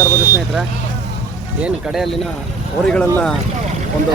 ನೋಡ್ತಾ ಸ್ನೇಹಿತರೆ. ಏನು ಕಡೆಯಲ್ಲಿನ ಹೋರಿಗಳನ್ನು ಒಂದು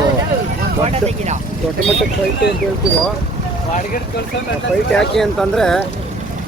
ದೊಡ್ಡ ದೊಡ್ಡ ಮಟ್ಟದ ಫೈಟ್ ಅಂತ ಹೇಳ್ತೀವೋ ಫೈಟ್ ಯಾಕೆ ಅಂತಂದರೆ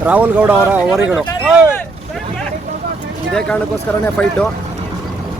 ರಾಹುಲ್ ಗೌಡ ಅವರ ಹೋರಿಗಳು. ಇದೇ ಕಾರಣಕ್ಕೋಸ್ಕರನೇ ಫೈಟು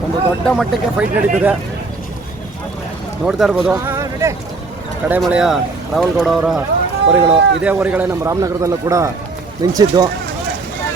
ಒಂದು ದೊಡ್ಡ ಮಟ್ಟಕ್ಕೆ ಫೈಟ್ ನಡೀತದೆ. ನೋಡ್ತಾ ಇರ್ಬೋದು. ಕಡೆಮಳೆಯ ರಾಹುಲ್ ಗೌಡ ಅವರ ಹೋರಿಗಳು. ಇದೇ ಹೋರಿಗಳೇ ನಮ್ಮ ರಾಮನಗರದಲ್ಲೂ ಕೂಡ ಮಿಂಚಿದ್ದು.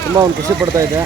ತುಂಬ ಒಂದು ಖುಷಿ ಪಡ್ತಾ ಇದೆ.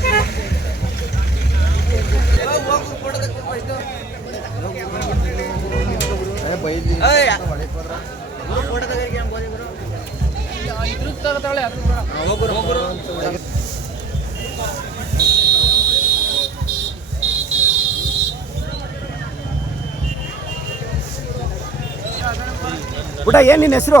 ಪುಟ ಏನು ನಿನ್ನ ಹೆಸರು?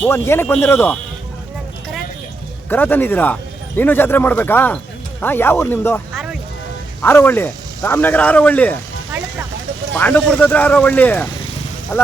ಭುವನ್. ಏನಕ್ಕೆ ಬಂದಿರೋದು? ಕರ ತಂದಿದ್ದೀರಾ ನೀನು ಜಾತ್ರೆ ಮಾಡಬೇಕಾ? ಹಾಂ ಯಾವ ಊರು ನಿಮ್ಮದು ಆರವಳ್ಳಿ. ರಾಮನಗರ ಆರವಳ್ಳಿ. ಪಾಂಡವಪುರದ ಪಾಂಡುಪುರದ ಹತ್ರ ಆರವಳ್ಳಿ. ಅಲ್ಲ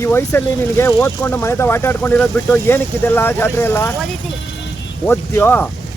ಈ ವಯಸ್ಸಲ್ಲಿ ನಿನಗೆ ಓದ್ಕೊಂಡು ಮನೆ ತಾವ ಆಟ ಆಡ್ಕೊಂಡಿರೋದು ಬಿಟ್ಟು ಏನಕ್ಕಿದೆಲ್ಲ ಜಾತ್ರೆ ಎಲ್ಲ? ಓದ್ತೀಯೋ?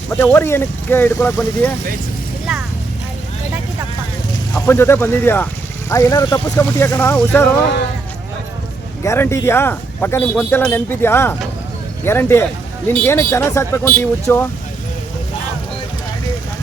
ಮತ್ತೆ ಓರಿ ಏನಕ್ಕೆ ಹಿಡ್ಕೊಳಕ್ ಬಂದಿದೀಯ ಅಪ್ಪನ ಜೊತೆ ಬಂದಿದ್ಯಾ ಆ ಏನಾದ್ರು ತಪ್ಪಿಸ್ಕೊಂಬಿಟ್ಟಿಯಾ ಕಣ ಹುಷಾರು? ಗ್ಯಾರಂಟಿ ಇದೆಯಾ? ಪಕ್ಕ ನಿಮ್ಗೆ ಒಂದೆಲ್ಲ ನೆನಪಿದ್ಯಾ? ಗ್ಯಾರಂಟಿ. ನಿನ್ಗೇನಕ್ಕೆ ಜನ ಸಾಕ್ಬೇಕು ಅಂತ ಈ ಹುಚ್ಚು?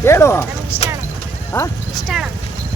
ಹೇಳು. ಹಾಂ?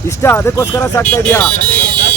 ಇಷ್ಟ ಅದಕ್ಕೋಸ್ಕರ ಸಾಕ್ತಾ ಇದೆಯಾ?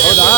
ಹೌದಾ?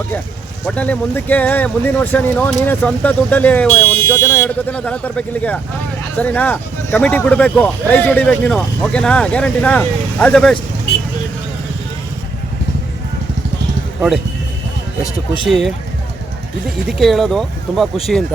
ಓಕೆ. ಒಟ್ಟಿನಲ್ಲಿ ಮುಂದಕ್ಕೆ ಮುಂದಿನ ವರ್ಷ ನೀನು ನೀನೇ ಸ್ವಂತ ದುಡ್ಡಲ್ಲಿ ಒಂದು ಜೊತೆನ ಎರಡು ಜೊತೆನ ದನ ತರಬೇಕು ಇಲ್ಲಿಗೆ. ಸರಿನಾ? ಕಮಿಟಿ ಕೊಡಬೇಕು. ಪ್ರೈಸ್ ಹೊಡಿಬೇಕು ನೀನು. ಓಕೆನಾ? ಗ್ಯಾರಂಟಿನಾ? All the best. ನೋಡಿ. ಎಷ್ಟು ಖುಷಿ. ಇದು ಇದಕ್ಕೆ ಹೇಳೋದು ತುಂಬ ಖುಷಿ ಅಂತ.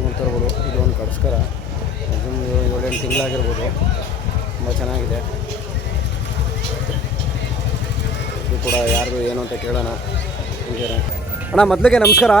ನೋಡ್ತಾರ್ಬೋದು ಇದೊಂದು ಕಡ್ಸ್ಕರ. ಇದೊಂದು ಏಳೆಂಟು ತಿಂಗಳಾಗಿರ್ಬೋದು. ತುಂಬ ಚೆನ್ನಾಗಿದೆ. ಇದು ಕೂಡ ಯಾರಿಗೂ ಏನು ಅಂತ ಕೇಳೋಣ. ಅಣ್ಣ ಮೊದಲಿಗೆ ನಮಸ್ಕಾರ.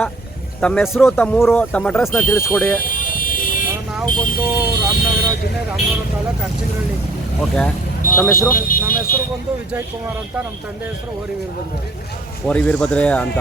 ತಮ್ಮ ಹೆಸರು ತಮ್ಮ ಊರು ತಮ್ಮ ಅಡ್ರೆಸ್ನ ತಿಳಿಸ್ಕೊಡಿ. ನಾವು ಬಂದು ರಾಮನಗರ ಜಿಲ್ಲೆ ರಾಮನಗರ ತಾಲೂಕು ಅರ್ಚಿಗರಳ್ಳಿ ಓಕೆ. ತಮ್ಮ ಹೆಸರು? ನಮ್ಮ ಹೆಸರು ಬಂದು ವಿಜಯ್ ಕುಮಾರ್ ಅಂತ ನಮ್ಮ ತಂದೆ ಹೆಸರು ಓರಿ ವೀರಭದ್ರ ಓರಿ ವೀರಭದ್ರೆ ಅಂತ.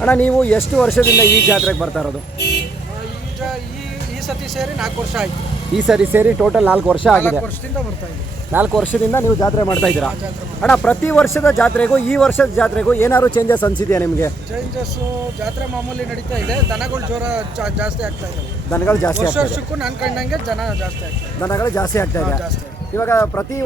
ಅಣ್ಣ ನೀವು ಎಷ್ಟು ವರ್ಷದಿಂದ ಈ ಜಾತ್ರೆಗೆ ಬರ್ತಾ ಇರೋದು? ಈಗ ಈ ಈ ಸತಿ ಸೇರಿ ನಾಲ್ಕು ವರ್ಷ ಆಯ್ತು. ಈ ಸರಿ ಸೇರಿ ಟೋಟಲ್ ನಾಲ್ಕು ವರ್ಷ ಆಗಿದೆ. ನಾಲ್ಕು ವರ್ಷದಿಂದ ಬರ್ತಾ ಇದ್ದೀವಿ ನಾಲ್ಕು ವರ್ಷದಿಂದ ನೀವು ಜಾತ್ರೆ ಮಾಡ್ತಾ ಇದ್ದೀರಾ? ಜಾತ್ರೆ ಅಣ್ಣ ಪ್ರತಿ ವರ್ಷದ ಜಾತ್ರೆಗೂ ಈ ವರ್ಷದ ಜಾತ್ರೆಗೂ ಏನಾದ್ರು ಚೇಂಜಸ್ ಅನ್ಸಿದೆಯಾ ನಿಮಗೆ? ಚೇಂಜಸ್ಸು ಜಾತ್ರೆ ಮಾಮೂಲಿ ನಡೀತಾ ಇದೆ. ದನಗಳು ಜ್ವರ ಜಾ- ಜಾಸ್ತಿ ಆಗ್ತಾ ಇದೆ. ದನಗಳು ಜಾಸ್ತಿ ವರ್ಷ ಆಗ್ತಾ ಇದೆ. ವರ್ಷಕ್ಕೂ ನಾನು ಕಂಡಂಗೆ ಜನ ಜಾಸ್ತಿ ಆಯ್ತು ದನಗಳು ಜಾಸ್ತಿ ಆಗ್ತಾ ಇದೆ. ಜಾಸ್ತಿ ಇವಾಗ ಪ್ರತಿ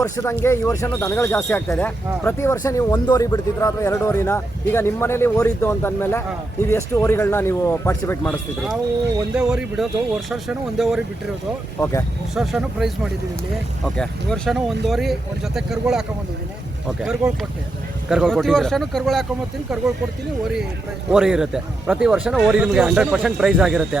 ವರ್ಷದಂಗೆ ಈ ವರ್ಷನೂ ದನಗಳು ಜಾಸ್ತಿ ಆಗ್ತಾ ಇದೆ. ಪ್ರತಿ ವರ್ಷ ನೀವು ಒಂದು ಓರಿ ಬಿಡ್ತಿದ್ರ ಅಥವಾ ಎರಡು ಓರಿನ? ಈಗ ನಿಮ್ಮ ಮನೇಲಿ ಓರಿದ್ದು ಅಂತ ಅಂದಮೇಲೆ ನೀವು ಎಷ್ಟು ಓರಿಗಳನ್ನ ನೀವು ಪಾರ್ಟಿಸಿಪೇಟ್ ಮಾಡಿಸ್ತಿದ್ರಿ? ನಾವು ಒಂದೇ ಓರಿ ಬಿಡೋದು ವರ್ಷ ವರ್ಷನೂ ಒಂದೇ ಓರಿ ಬಿಟ್ಟಿರೋದು. ಓಕೆ. ವರ್ಷ ವರ್ಷನೂ ಪ್ರೈಸ್ ಮಾಡಿದ್ದೀವಿ ಇಲ್ಲಿ. ಓಕೆ. ಈ ವರ್ಷನೂ ಒಂದು ಓರಿ ಒಂದು ಜೊತೆ ಕರ್ಗೋಳು ಹಾಕೊಂಬಂದಿದ್ದೀನಿ. ಓಕೆ. ಕರ್ಗಳು ಕೊಟ್ಟೆ. ಕರ್ಗೋಳು ಪ್ರತಿ ಕೊಟ್ಟಿದ್ದೀರಾ? ವರ್ಷನೂ ಕರ್ಗೋಳು ಹಾಕೊಂಬತ್ತೀನಿ ಕರ್ಗೋಳು ಕೊಡ್ತೀನಿ ಓರಿ ಪ್ರೈಸ್ ಓರಿ ಇರುತ್ತೆ. ಪ್ರತಿ ವರ್ಷನೂ ಓರಿ ನಿಮಗೆ ಹಂಡ್ರೆಡ್ ಪರ್ಸೆಂಟ್ ಪ್ರೈಸ್ ಆಗಿರುತ್ತೆ.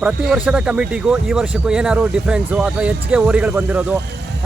ಪ್ರತಿ ವರ್ಷದ ಕಮಿಟಿಗೂ ಈ ವರ್ಷಕ್ಕೂ ಏನಾದ್ರು ಡಿಫ್ರೆನ್ಸು ಅಥವಾ ಹೆಚ್ಚಿಗೆ ಓರಿಗಳು ಬಂದಿರೋದು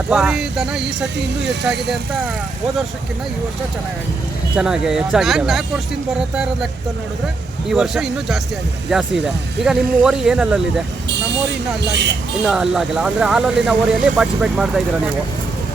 ಅಥವಾ ಈ ದನ ಈ ಸತಿ ಇನ್ನೂ ಹೆಚ್ಚಾಗಿದೆ ಅಂತ ಹೋದ ವರ್ಷಕ್ಕಿಂತ ಈ ವರ್ಷ ಚೆನ್ನಾಗಿದೆ ಚೆನ್ನಾಗಿ ನಾನು ಹೆಚ್ಚಾಗಿದೆ ನಾಲ್ಕು ವರ್ಷದಿಂದ ಬರುತ್ತಾ ಇರೋ ಲೆಕ್ಕದಲ್ಲಿ ನೋಡಿದ್ರೆ ಈ ವರ್ಷ ಇನ್ನೂ ಜಾಸ್ತಿ ಆಗಿದೆ. ಜಾಸ್ತಿ ಇದೆ. ಈಗ ನಿಮ್ಮ ಓರಿ ಏನಲ್ಲಲ್ಲಿದೆ? ನಮ್ಮೋರಿ ಇನ್ನೂ ಅಲ್ಲಾಗಿಲ್ಲ ಇನ್ನೂ ಅಲ್ಲಾಗಿಲ್ಲ. ಅಂದರೆ ಹಾಲಲ್ಲಿನ ಓರಿಯಲ್ಲಿ ಪಾರ್ಟಿಸಿಪೇಟ್ ಮಾಡ್ತಾ ಇದ್ದೀರಾ ನೀವು?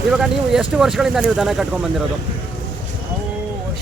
ಇವಾಗ ನೀವು ಎಷ್ಟು ವರ್ಷಗಳಿಂದ ನೀವು ದನ ಕಟ್ಕೊಂಡು ಬಂದಿರೋದು?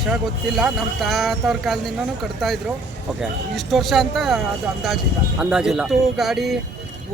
ವರ್ಷ ಗೊತ್ತಿಲ್ಲ. ನಮ್ಮ ತಾತವ್ರ ಕಾಲದಿಂದನೂ ಕಟ್ತಾ ಇದ್ರು. ಓಕೆ ಇಷ್ಟು ವರ್ಷ ಅಂತ ಅದು ಅಂದಾಜಿಲ್ಲ. ಅಂದಾಜಿಲ್ಲ. ಇತ್ತು ಗಾಡಿ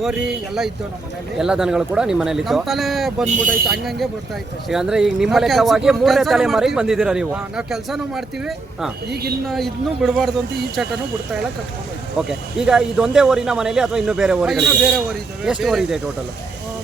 ಓರಿ ಎಲ್ಲ ಇತ್ತು ನಮ್ಮ ಮನೇಲಿ. ಎಲ್ಲ ದನಗಳು ಕೂಡ ನಿಮ್ಮ ಮನೇಲಿ ಇತ್ತು ತಲೆ ಬಂದ್ಬಿಟ್ಟೈತೆ ಹಂಗಂಗೆ ಬರ್ತಾ ಇತ್ತು. ಅಂದ್ರೆ ಈಗ ನಿಮ್ಮ ಲೆಕ್ಕವಾಗಿ ಮೂರನೇ ತಲೆಮಾರಿಗೆ ಬಂದಿದ್ದೀರಾ ನೀವು? ನಾವು ಕೆಲಸನೂ ಮಾಡ್ತೀವಿ. ಹಾ. ಈಗ ಇನ್ನು ಇದನ್ನೂ ಬಿಡಬಾರ್ದು ಅಂತ ಈ ಚಟನೂ ಬಿಡ್ತಾ ಇಲ್ಲ ಕಟ್ಕೊಂಡು ಓಕೆ ಈಗ ಇದೊಂದೇ ಓರಿನ ಮನೇಲಿ ಅಥವಾ ಇನ್ನೂ ಬೇರೆ ಇನ್ನು ಓರಿಗಳಿಗೆ ಬೇರೆ ಓರಿ ಇದಾವೆ ಎಷ್ಟು ಓರಿ ಇದೆ ಟೋಟಲ್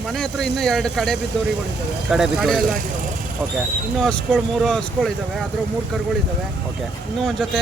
ಮನೆ ಹತ್ರ ಇನ್ನೂ ಎರಡು ಕಡೆ ಬಿದ್ದೋರಿಗಳು ಇದಾವೆ ಕಡೆ ಬಿದ್ದು ಕಡೆ ಆಗಿದಾವೆ ಓಕೆ ಇನ್ನೂ ಹಸ್ಗಳು ಮೂರು ಹಸ್ಗಳು ಇದ್ದಾವೆ ಅದ್ರ ಮೂರು ಕರುಗಳು ಇದಾವೆ. ಓಕೆ ಇನ್ನೂ ಒಂದು ಜೊತೆ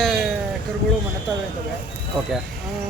ಕರುಗಳು ಮನೆ ಇದ್ದಾವೆ ಓಕೆ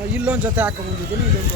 ಇಲ್ಲೊಂದು ಜೊತೆ ಹಾಕೊಂಡ್ಬಂದಿದ್ದೀನಿ ಇದೊಂದು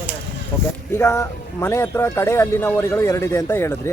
ಓಕೆ ಈಗ ಮನೆ ಹತ್ರ ಕಡೆ ಅಲ್ಲಿನ ಓರಿಗಳು ಎರಡಿದೆ ಅಂತ ಹೇಳಿದ್ರಿ.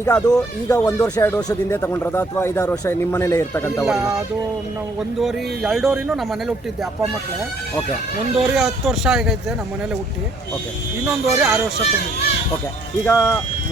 ಈಗ ಅದು ಈಗ ಒಂದು ವರ್ಷ ಎರಡು ವರ್ಷದ ಹಿಂದೆ ತಗೊಂಡ್ರದ ಅಥವಾ ಐದಾರು ವರ್ಷ ನಿಮ್ಮ ಮನೇಲೇ ಇರ್ತಕ್ಕಂಥ ಇಲ್ಲ ಅದು ನಾವು ಒಂದೂವರೆ ಎರಡೂವರೆನೂ ನಮ್ಮ ಮನೇಲಿ ಹುಟ್ಟಿದ್ದೆ ಅಪ್ಪ ಮಕ್ಕಳೇ ಓಕೆ ಒಂದೂವರೆ ಹತ್ತು ವರ್ಷ ಆಗೈತೆ ನಮ್ಮ ಮನೇಲಿ ಹುಟ್ಟಿ. ಓಕೆ ಇನ್ನೊಂದುವರೆ ಆರು ವರ್ಷ ತುಂಬಿದೆ. ಓಕೆ ಈಗ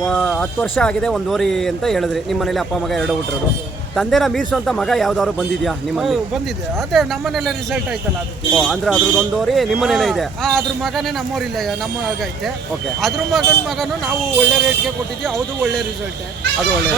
ವ- ಹತ್ತು ವರ್ಷ ಆಗಿದೆ ಒಂದುವರಿ ಅಂತ ಹೇಳಿದ್ರಿ. ನಿಮ್ಮ ಮನೇಲಿ ಅಪ್ಪ ಮಗ ಎರಡು ಹುಟ್ಟಿರೋದು. ತಂದೆನ ಮೀರಿಸುವಂತ ಮಗ ಯಾವ್ದಾದ್ರು ಬಂದಿದ್ಯಾ ನಿಮ್ಮಲ್ಲಿ? ಬಂದಿದೆ. ಅದೇ ನಮ್ಮನೆಲ್ಲ ರಿಸಲ್ಟ್ ಆಯ್ತಲ್ಲ ಅದು ಓ ಅಂದ್ರೆ ಅದ್ರದ್ದೊಂದು ಓರಿ ನಿಮ್ಮನೇನೆ ಇದೆ? ಆ, ಅದ್ರ ಮಗನೇ ನಮ್ಮೂರಿಲ್ಲ ನಮ್ಮ ಮಗ ಐತೆ. ಓಕೆ. ಅದ್ರ ಮಗನ ಮಗನು ನಾವು ಒಳ್ಳೆ ರೇಟ್ಗೆ ಕೊಟ್ಟಿದ್ವಿ ಅದು ಒಳ್ಳೆ ರಿಸಲ್ಟ್ ಅದು ಒಳ್ಳೆ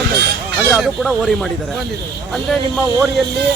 ಅಂದ್ರೆ ಅದು ಕೂಡ ಓರಿ ಮಾಡಿದ್ದಾರೆ. ಬಂದಿದೆ. ಅಂದ್ರೆ ನಿಮ್ಮ ಓರಿಯಲ್ಲಿ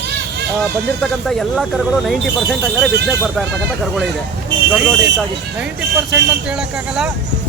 ಆ, ಬಂದಿರತಕ್ಕಂಥ ಎಲ್ಲ ಕರುಗಳು ನೈಂಟಿ ಪರ್ಸೆಂಟ್ ಹಂಗಾರೆ ಬಿಸ್ನೆಸ್ ಬರ್ತಾ ಇರ್ತಕ್ಕಂಥ ಕರುಗಳೇ ಇದೆ. ದೊಡ್ಡ ದೊಡ್ಡ ಹೆಚ್ಚಾಗಿ ನೈಂಟಿ ಪರ್ಸೆಂಟ್ ಅಂತ ಹೇಳೋಕ್ಕಾಗಲ್ಲ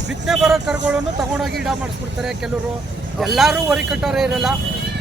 ಬಿತ್ತನೆ ಬರೋ ಕರುಗಳನ್ನು ತಗೊಂಡೋಗಿ ಇಡ ಮಾಡಿಸ್ಬಿಡ್ತಾರೆ ಕೆಲವರು. ಎಲ್ಲರೂ ಹೊರಿ ಕಟ್ಟೋರೇ ಇರಲ್ಲ.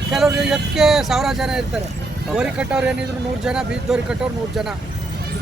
ಕೆಲವರು ಎತ್ತಕ್ಕೆ ಸಾವಿರ ಜನ ಇರ್ತಾರೆ. ಗೋರಿ ಕಟ್ಟೋರು ಏನಿದ್ರು ನೂರು ಜನ ಬೀದ್ದೋರಿ ಕಟ್ಟೋರು ನೂರು ಜನ.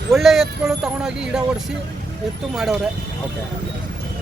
ಒಳ್ಳೆ ಎತ್ತುಗಳು ತಗೊಂಡೋಗಿ ಇಡ ಓಡಿಸಿ ಎತ್ತು ಮಾಡೋರೆ. ಓಕೆ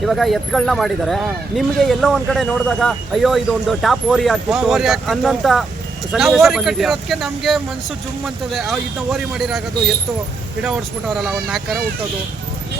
ಇವಾಗ ಎತ್ತುಗಳನ್ನ ಮಾಡಿದ್ದಾರೆ ನಿಮಗೆ ಎಲ್ಲೋ ಒಂದ್ ಕಡೆ ನೋಡಿದಾಗ ಅಯ್ಯೋ ಇದು ಒಂದು ಟಾಪ್ ಓರಿ ಆಗ್ತಿತ್ತು ಓರಿ ಅಂತ- ಆಗ್ತಿತ್ತು. ಅನ್ನಂತ ನಾವು ಸನ್ನಿವೇಶ ಓರಿ ಬಂದಿದ್ಯಾ? ಕಟ್ಟಿರೋದಕ್ಕೆ ನಮಗೆ ಮನಸ್ಸು ಜುಮ್ ಅಂತದೆ. ಇದನ್ನ ಓರಿ ಮಾಡಿರಾಗೋದು ಎತ್ತು ಗಿಡ ಓಡಿಸ್ಬಿಟ್ಟವ್ರಲ್ಲ ಒಂದು ನಾಲ್ಕರ ಹುಟ್ಟೋದು.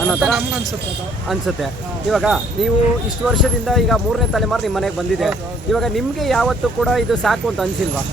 ಅನ್ನೋ ನಮ್ಗೆ ಅನ್ಸುತ್ತೆ ಅದು. ಅನ್ಸುತ್ತೆ. ಇವಾಗ ನೀವು ಇಷ್ಟು ವರ್ಷದಿಂದ ಈಗ ಮೂರನೇ ತಲೆಮಾರು ನಿಮ್ಮ ಮನೆಗೆ ಬಂದಿದೆ. ಇವಾಗ ನಿಮಗೆ ಯಾವತ್ತೂ ಕೂಡ ಇದು ಸಾಕು ಅಂತ ಅನ್ಸಿಲ್ವಾ?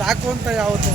ಸಾಕು ಅಂತ ಯಾವತ್ತು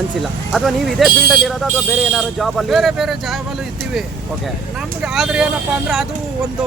ಅನ್ಸಿಲ್ಲ. ಅಥವಾ ನೀವು ಇದೇ ಫೀಲ್ಡ್ ಅಲ್ಲಿ ಇರೋದು ಅಥವಾ ಬೇರೆ ಏನಾದ್ರು ಜಾಬ್ ಅಲ್ಲಿ? ಬೇರೆ ಬೇರೆ ಜಾಬಲ್ಲೂ ಇದ್ದೀವಿ. ಓಕೆ ನಮ್ಗೆ ಆದ್ರೆ ಏನಪ್ಪ ಅಂದ್ರೆ ಅದು ಒಂದು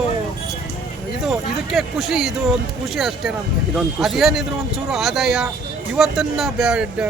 ಇದು ಇದಕ್ಕೆ ಖುಷಿ ಇದು ಒಂದು ಖುಷಿ ಅಷ್ಟೇ ನಮ್ಗೆ. ಇದೊಂದು ಖುಷಿ. ಅದೇನಿದ್ರು ಒಂಚೂರು ಆದಾಯ ಇವತ್ತನ್ನ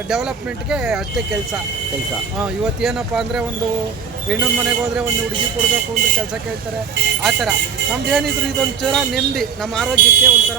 ಡೆವಲಪ್ಮೆಂಟ್ಗೆ ಅಷ್ಟೇ ಕೆಲಸ. ಕೆಲಸ. ಇವತ್ತು ಏನಪ್ಪ ಅಂದರೆ ಒಂದು ಹೆಣ್ಣನ ಮನೆಗೆ ಹೋದರೆ ಒಂದು ಹುಡುಗಿ ಕೊಡಬೇಕು ಅಂತ ಕೆಲಸ ಕೇಳ್ತಾರೆ. ಆ ಥರ. ನಮ್ದು ಏನಿದ್ರು ಇದೊಂಥರ ನೆಮ್ಮದಿ. ನಮ್ಮ ಆರೋಗ್ಯಕ್ಕೆ ಒಂಥರ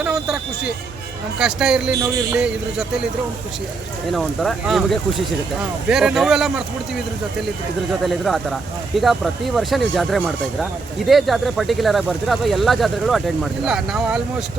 ಏನೋ ಒಂಥರ ಖುಷಿ. ನಮ್ಮ ಕಷ್ಟ ಇರಲಿ ನೋವು ಇರಲಿ ಇದ್ರ ಜೊತೆಲಿದ್ರೆ ಒಂದು ಖುಷಿ. ಏನೋ ಒಂಥರ ನಿಮಗೆ ಖುಷಿ ಸಿಗುತ್ತೆ. ಬೇರೆ ನೋವೆಲ್ಲ ಮರ್ತ್ಬಿಡ್ತೀವಿ ಇದ್ರ ಜೊತೆಲಿ ಇದ್ರ ಜೊತೆಲಿ ಇದ್ರೆ ಆ ಥರ. ಈಗ ಪ್ರತಿ ವರ್ಷ ನೀವು ಜಾತ್ರೆ ಮಾಡ್ತಾ ಇದ್ದೀರಾ? ಇದೇ ಜಾತ್ರೆ ಪರ್ಟಿಕ್ಯುಲರ್ ಆಗಿ ಬರ್ತೀರಾ ಅಥವಾ ಎಲ್ಲ ಜಾತ್ರೆಗಳು ಅಟೆಂಡ್ ಮಾಡ್ತೀರಾ? ಇಲ್ಲ ನಾವು ಆಲ್ಮೋಸ್ಟ್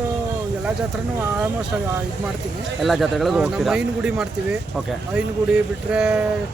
ಎಲ್ಲ ಜಾತ್ರೆನೂ ಆಲ್ಮೋಸ್ಟ್ ಇದು ಮಾಡ್ತೀವಿ. ಎಲ್ಲ ಜಾತ್ರೆಗಳಿಗೂ ಹೋಗ್ತೀರಾ? ಐನಗುಡಿ ಮಾಡ್ತೀವಿ. ಓಕೆ ಐನಗುಡಿ ಬಿಟ್ಟರೆ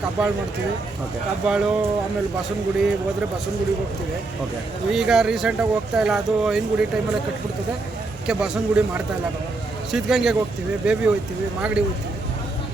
ಕಬ್ಬಾಳು ಮಾಡ್ತೀವಿ. ಓಕೆ ಕಬ್ಬಾಳು ಆಮೇಲೆ ಬಸವನಗುಡಿ ಹೋದ್ರೆ ಬಸವನಗುಡಿಗೆ ಹೋಗ್ತೀವಿ. ಓಕೆ ಈಗ ರೀಸೆಂಟಾಗಿ ಹೋಗ್ತಾ ಇಲ್ಲ ಅದು ಐನಗುಡಿ ಟೈಮಲ್ಲೇ ಕಟ್ಬಿಡ್ತದೆ. ಅದಕ್ಕೆ ಬಸವನಗುಡಿ ಮಾಡ್ತಾ ಇಲ್ಲ ನಾವು. ಸಿದ್ಧಗಂಗೆಗೆ ಹೋಗ್ತೀವಿ ಬೇಬಿ ಹೋಗ್ತೀವಿ ಮಾಗಡಿ ಹೋಗ್ತೀವಿ.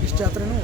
ಇಷ್ಟು ಜಾತ್ರೆನೂ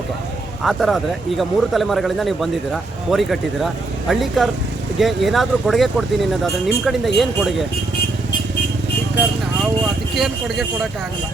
ಓಕೆ. ಆ ಥರ ಆದರೆ ಈಗ ಮೂರು ತಲೆಮಾರುಗಳಿಂದ ನೀವು ಬಂದಿದ್ದೀರಾ ಕೋರಿ ಕಟ್ಟಿದ್ದೀರಾ ಹಳ್ಳಿಕಾರ್ಗೆ ಏನಾದರೂ ಕೊಡುಗೆ ಕೊಡ್ತೀನಿ ಅನ್ನೋದಾದರೆ ನಿಮ್ಮ ಕಡೆಯಿಂದ ಏನು ಕೊಡುಗೆ? ಸ್ಪೀಕರ್ ನಾವು ಅದಕ್ಕೇನು ಕೊಡುಗೆ ಕೊಡೋಕ್ಕಾಗಲ್ಲ.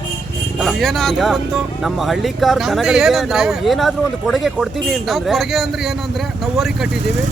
ನಾವು ಈಗ ಏನಾದರೂ ಒಂದು ನಮ್ಮ ಹಳ್ಳಿಕಾರ್ ನಮ್ದು ಏನಂದ್ರೆ- ನಾವು ಏನಾದರೂ ಒಂದು ಕೊಡುಗೆ ಕೊಡ್ತೀವಿ ನಾವು ಅಂತಂದ್ರೆ ಕೊಡುಗೆ ಅಂದ್ರೆ ಏನಂದ್ರೆ ನಾವು ಓರಿ ಕಟ್ಟಿದ್ದೀವಿ.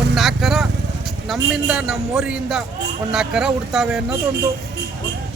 ಒಂದು ನಾಲ್ಕು ಕರ ನಮ್ಮಿಂದ ನಮ್ಮ ಓರಿಯಿಂದ ಒಂದು ನಾಲ್ಕು ಕರ ಹುಡ್ತಾವೆ ಅನ್ನೋದು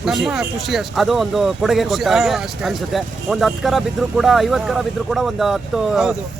ನಮ್ಮ ಖುಷಿ ಅಷ್ಟೇ. ಅದು ಒಂದು ಕೊಡುಗೆ ಕೊಟ್ಟ ಹಾಗೆ ಅನ್ಸುತ್ತೆ. ಒಂದು ಹತ್ತು ಕರ ಬಿದ್ರು ಕೂಡ ಐವತ್ತು ಕರ ಬಿದ್ರು ಕೂಡ ಒಂದು ಹತ್ತು.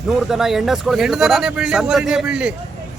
ನೂರು ಬೀಳಿ ಓರಿನೇ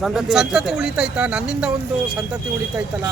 ಸಂತತಿ- ಉಳಿತೈತಾ ನನ್ನಿಂದ ಒಂದು ಸಂತತಿ ಉಳಿತೈತಲ್ಲ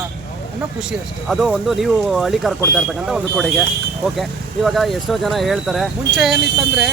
ಅನ್ನೋ ಖುಷಿ ಅಷ್ಟೇ. ಅದು ಒಂದು ನೀವು ಅಳಿಕಾರ ಕೊಡ್ತಾ ಇರ್ತಕ್ಕಂಥ ಒಂದು ಕೊಡುಗೆ. ಓಕೆ. ಇವಾಗ ಎಷ್ಟೋ ಜನ ಹೇಳ್ತಾರೆ. ಮುಂಚೆ ಏನಿತ್ತಂದ್ರೆ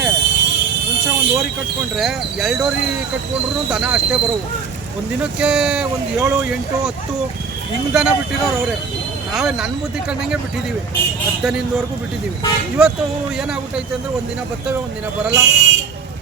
ಮುಂಚೆ ಒಂದು ಓರಿ ಕಟ್ಕೊಂಡ್ರೆ ಎರಡು ಓರಿ ಕಟ್ಕೊಂಡ್ರು ದನ ಅಷ್ಟೇ ಬರೋವು. ಒಂದಿನಕ್ಕೆ ದಿನಕ್ಕೆ ಒಂದು ಏಳು ಎಂಟು ಹತ್ತು ಹಿಂಗೆ ದನ ಬಿಟ್ಟಿರೋರು ಅವರೇ. ನಾವೇ ನನ್ನ ಬುದ್ಧಿ ಕಂಡಂಗೆ ಬಿಟ್ಟಿದ್ದೀವಿ ಹತ್ತನಿಂದವರೆಗೂ ಬಿಟ್ಟಿದ್ದೀವಿ ಇವತ್ತು ಏನಾಗ್ಬಿಟ್ಟೈತೆ ಅಂದರೆ ಒಂದಿನ ಬರ್ತವೆ ಒಂದಿನ ಬರಲ್ಲ.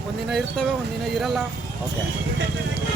ಒಂದಿನ ಇರ್ತವೆ ಒಂದಿನ ಇರಲ್ಲ. ಓಕೆ.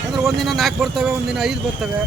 ಅಂದ್ರೆ ಒಂದಿನ ನಾಲ್ಕು ಬರ್ತವೆ ಒಂದಿನ ಐದು ಬರ್ತವೆ.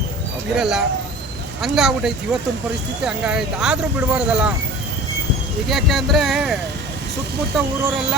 ಇರಲ್ಲ. ಹಂಗಾಗ್ಬಿಟ್ಟೈತಿ ಇವತ್ತೊಂದು ಪರಿಸ್ಥಿತಿ ಹಂಗಾಗೈತೆ ಆದರೂ ಬಿಡಬಾರ್ದಲ್ಲ. ಈಗ ಯಾಕೆ ಅಂದರೆ ಸುತ್ತಮುತ್ತ ಊರವರೆಲ್ಲ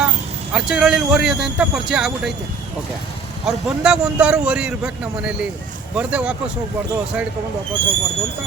ಅರ್ಚಗಳಲ್ಲಿ ಓರಿ ಇದೆ ಅಂತ ಪರಿಚಯ ಆಗ್ಬಿಟ್ಟೈತೆ ಓಕೆ. ಅವ್ರು ಬಂದಾಗ ಒಂದಾರು ಓರಿ ಇರ್ಬೇಕು ನಮ್ಮ ಮನೇಲಿ ಬರದೆ ವಾಪಸ್ ಹೋಗ್ಬಾರ್ದು ಸೈಡ್ ತೊಗೊಂಡು ವಾಪಸ್ ಹೋಗ್ಬಾರ್ದು ಅಂತ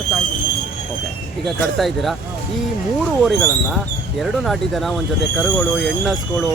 ಇದ್ದೀನಿ. ಓಕೆ ಈಗ ಕಟ್ತಾ ಇದ್ದೀರಾ? ಈ ಮೂರು ಓರಿಗಳನ್ನು ಎರಡು ನಾಟಿ ದನ ಒಂದು ಜೊತೆ ಕರುಗಳು ಹೆಣ್ಣಸ್ಗಳು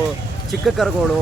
ಚಿಕ್ಕ ಕರುಗಳು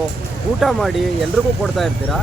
ಊಟ ಮಾಡಿ ಎಲ್ರಿಗೂ ಕೊಡ್ತಾ ಇರ್ತೀರಾ?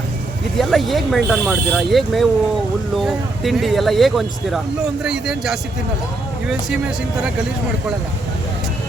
ಇದೆಲ್ಲ ಹೇಗೆ ಮೇಂಟೈನ್ ಮಾಡ್ತೀರಾ? ಹೇಗೆ ಮೇವು ಹುಲ್ಲು ತಿಂಡಿ ಎಲ್ಲ ಹೇಗೆ ಹೊಂಚ್ತೀರಾ? ಹುಲ್ಲು ಅಂದರೆ ಇದೇನು ಜಾಸ್ತಿ ತಿನ್ನಲ್ಲ. ಇವೇ ಸಿ ಮೆಸಿನ್ ಥರ ಗಲೀಜು ಮಾಡ್ಕೊಳ್ಳಲ್ಲ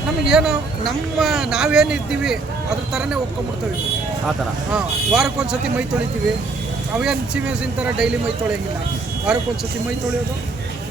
ನಮಗೇನು ನಮ್ಮ ನಾವೇನು ಇದ್ದೀವಿ ಅದ್ರ ಥರನೇ ಒಪ್ಕೊಂಡ್ಬಿಡ್ತೀವಿ. ಆ ಥರ ಹಾಂ ವಾರಕ್ಕೊಂದ್ಸತಿ ಮೈ ತೊಳಿತೀವಿ. ಅವೇನು ಸೀಮೆಸಿನ ಥರ ಡೈಲಿ ಮೈ ತೊಳೆಯೋಂಗಿಲ್ಲ. ವಾರಕ್ಕೊಂದು ಸತಿ ಮೈ ತೊಳೆಯೋದು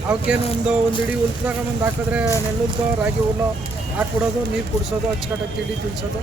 ಅವಕ್ಕೇನು ಒಂದು ಒಂದು ಇಡೀ ಹುಲ್ದಾಗ ಒಂದು ಹಾಕಿದ್ರೆ ನೆಲ್ಲುದ್ದೋ ರಾಗಿ ಹುಲ್ಲೋ ಹಾಕ್ಬಿಡೋದು, ನೀರು ಕುಡಿಸೋದು, ಅಚ್ಚುಕಟ್ಟಾಗಿ ತಿಂಡಿ ತಿನ್ಸೋದು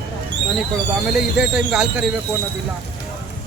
ಕೊಡೋದು. ಆಮೇಲೆ ಇದೇ ಟೈಮ್ಗೆ ಹಾಲು ಕರಿಬೇಕು ಅನ್ನೋದಿಲ್ಲ.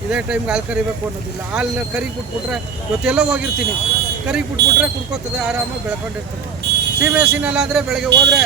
ಇದೇ ಟೈಮ್ಗೆ ಹಾಲು ಕರಿಬೇಕು ಅನ್ನೋದಿಲ್ಲ. ಹಾಲು ಕರಿ ಬಿಟ್ಬಿಟ್ರೆ ಇವತ್ತೆಲ್ಲ ಹೋಗಿರ್ತೀನಿ. ಕರಿ ಬಿಟ್ಬಿಟ್ರೆ ಕುಡ್ಕೋತದೆ, ಆರಾಮಾಗಿ ಬೆಳ್ಕೊಂಡಿರ್ತದೆ ಸೀಮೆ ಅಂದರೆ ಬೆಳಗ್ಗೆ ಹೋದರೆ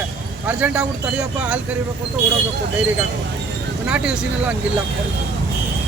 ಅರ್ಜೆಂಟ್ ಆಗ್ಬಿಟ್ಟು ತಡಿಯಪ್ಪ ಹಾಲು ಕರಿಬೇಕು ಅಂತ ಓಡೋಗ್ಬೇಕು, ಡೈರಿಗೆ ಹಾಕ್ಬಿಟ್ಟು. ನಾಟಿ ಹಸಿನೆಲ್ಲ ಹಂಗಿಲ್ಲ.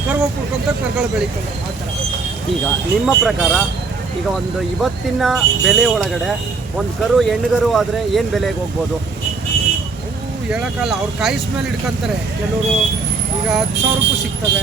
ಕರ್ವ ಕುಡ್ಕೊಂತ ಕರ್ಗಳು ಬೆಳೀತಾರೆ ಆ ಥರ. ಈಗ ನಿಮ್ಮ ಪ್ರಕಾರ ಈಗ ಒಂದು ಇವತ್ತಿನ ಬೆಲೆ ಒಳಗಡೆ ಒಂದು ಕರು ಹೆಣ್ಗರು ಆದರೆ ಏನು ಬೆಲೆಗೆ ಹೋಗ್ಬೋದು? ಅವು ಹೇಳೋಕ್ಕಲ್ಲ ಅವ್ರು ಕಾಯಿಸ್ ಮೇಲೆ ಹಿಡ್ಕೊಂತಾರೆ. ಕೆಲವರು ಈಗ ಹತ್ತು ಸಾವಿರಕ್ಕೂ ಸಿಗ್ತವೆ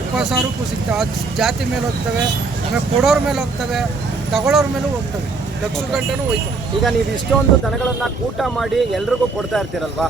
ಇಪ್ಪತ್ತು ಸಾವಿರಕ್ಕೂ ಸಿಗ್ತವೆ ಹತ್ತು ಜಾತಿ ಮೇಲೆ ಹೋಗ್ತವೆ ಆಮೇಲೆ ಕೊಡೋರ ಮೇಲೆ ಹೋಗ್ತವೆ ತಗೊಳ್ಳೋರ ಮೇಲೂ ಹೋಗ್ತವೆ. ಲಕ್ಷ ಗಂಟೆನೂ ಹೋಯ್ತವೆ ಈಗ ನೀವು ಇಷ್ಟೊಂದು ದನಗಳನ್ನು ಕೂಟ ಮಾಡಿ ಎಲ್ರಿಗೂ ಕೊಡ್ತಾ ಇರ್ತೀರಲ್ವಾ?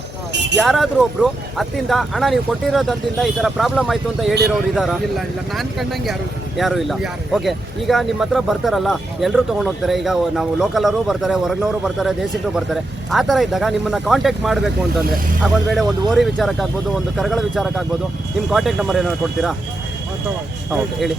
ಯಾರಾದರೂ ಒಬ್ರು ಅತ್ತಿಂದ ಹಣ ನೀವು ಕೊಟ್ಟಿರೋ ದಂತಿಂದ ಈ ಥರ ಪ್ರಾಬ್ಲಮ್ ಆಯಿತು ಅಂತ ಹೇಳಿರೋರು ಇದಾರ? ಇಲ್ಲ ಇಲ್ಲ. ನಾನು ಕಂಡಂಗೆ ಯಾರು ಇಲ್ಲ. ಯಾರು ಇಲ್ಲ. ಓಕೆ ಈಗ ನಿಮ್ಮ ಹತ್ರ ಬರ್ತಾರಲ್ಲ ಎಲ್ಲರೂ ತೊಗೊಂಡು ಹೋಗ್ತಾರೆ. ಈಗ ನಾವು ಲೋಕಲರು ಬರ್ತಾರೆ ಹೊರಗಿನವರು ಬರ್ತಾರೆ ದೇಶಿಗರು ಬರ್ತಾರೆ. ಆ ಥರ ಇದ್ದಾಗ ನಿಮ್ಮನ್ನ ಕಾಂಟ್ಯಾಕ್ಟ್ ಮಾಡಬೇಕು ಅಂತಂದರೆ ಆಗ ಒಂದು ವೇಳೆ ಒಂದು ಓರಿ ವಿಚಾರಕ್ಕಾಗ್ಬೋದು ಒಂದು ಕರಗಳ ವಿಚಾರಕ್ಕಾಗ್ಬೋದು ನಿಮ್ಮ ಕಾಂಟ್ಯಾಕ್ಟ್ ನಂಬರ್ ಏನಾದ್ರು ಕೊಡ್ತೀರಾ? ಓಕೆ ಹೇಳಿ.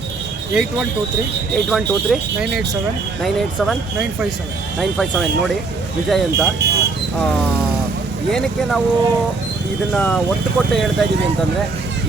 Eight one two three. Eight one two three. Nine eight seven. Nine eight seven. Nine five seven. Nine five seven. ನೋಡಿ ವಿಜಯ್ ಅಂತ. ಏನಕ್ಕೆ ನಾವು ಇದನ್ನು ಒತ್ತು ಕೊಟ್ಟು ಹೇಳ್ತಾ ಇದ್ದೀವಿ ಅಂತಂದರೆ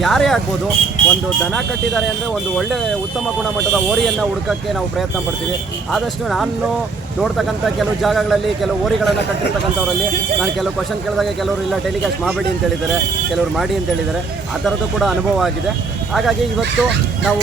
ಯಾರೇ ಆಗ್ಬೋದು, ಒಂದು ದನ ಕಟ್ಟಿದ್ದಾರೆ ಅಂದರೆ ಒಂದು ಒಳ್ಳೆ ಉತ್ತಮ ಗುಣಮಟ್ಟದ ಓರಿಯನ್ನು ಹುಡುಕಕ್ಕೆ ನಾವು ಪ್ರಯತ್ನ ಪಡ್ತೀವಿ. ಆದಷ್ಟು ನಾನು ನೋಡ್ತಕ್ಕಂಥ ಕೆಲವು ಜಾಗಗಳಲ್ಲಿ ಕೆಲವು ಓರಿಗಳನ್ನು ಕಟ್ಟಿರ್ತಕ್ಕಂಥವರಲ್ಲಿ ನಾನು ಕೆಲವು ಕ್ವಶನ್ ಕೇಳಿದಾಗ ಕೆಲವರು ಇಲ್ಲ ಟೆಲಿಕಾಸ್ಟ್ ಮಾಡಬೇಡಿ ಅಂತ ಹೇಳಿದ್ದಾರೆ, ಕೆಲವರು ಮಾಡಿ ಅಂತ ಹೇಳಿದ್ದಾರೆ. ಆ ಥರದ್ದು ಕೂಡ ಅನುಭವ ಆಗಿದೆ. ಹಾಗಾಗಿ ಇವತ್ತು ನಾವು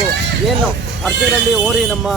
ಏನು ಅರ್ಜಿಗಳಲ್ಲಿ ಓರಿ ನಮ್ಮ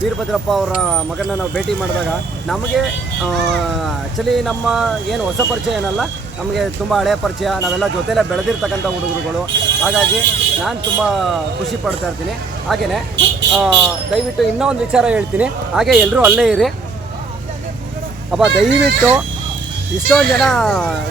ವೀರಭದ್ರಪ್ಪ ಅವರ ಮಗನ ನಾವು ಭೇಟಿ ಮಾಡಿದಾಗ ನಮಗೆ ಆ್ಯಕ್ಚುಲಿ ನಮ್ಮ ಏನು ಹೊಸ ಪರಿಚಯ ಏನಲ್ಲ, ನಮಗೆ ತುಂಬ ಹಳೆಯ ಪರಿಚಯ, ನಾವೆಲ್ಲ ಜೊತೆಯಲ್ಲೇ ಬೆಳೆದಿರ್ತಕ್ಕಂಥ ಹುಡುಗರುಗಳು. ಹಾಗಾಗಿ ನಾನು ತುಂಬ ಖುಷಿ ಪಡ್ತಾ ಇರ್ತೀನಿ. ಹಾಗೆಯೇ ದಯವಿಟ್ಟು ಇನ್ನೂ ಒಂದು ವಿಚಾರ ಹೇಳ್ತೀನಿ. ಹಾಗೆ ಎಲ್ಲರೂ ಅಲ್ಲೇ ಇರಿ. ಅಪ್ಪ ದಯವಿಟ್ಟು ಇಷ್ಟೊಂದು ಜನ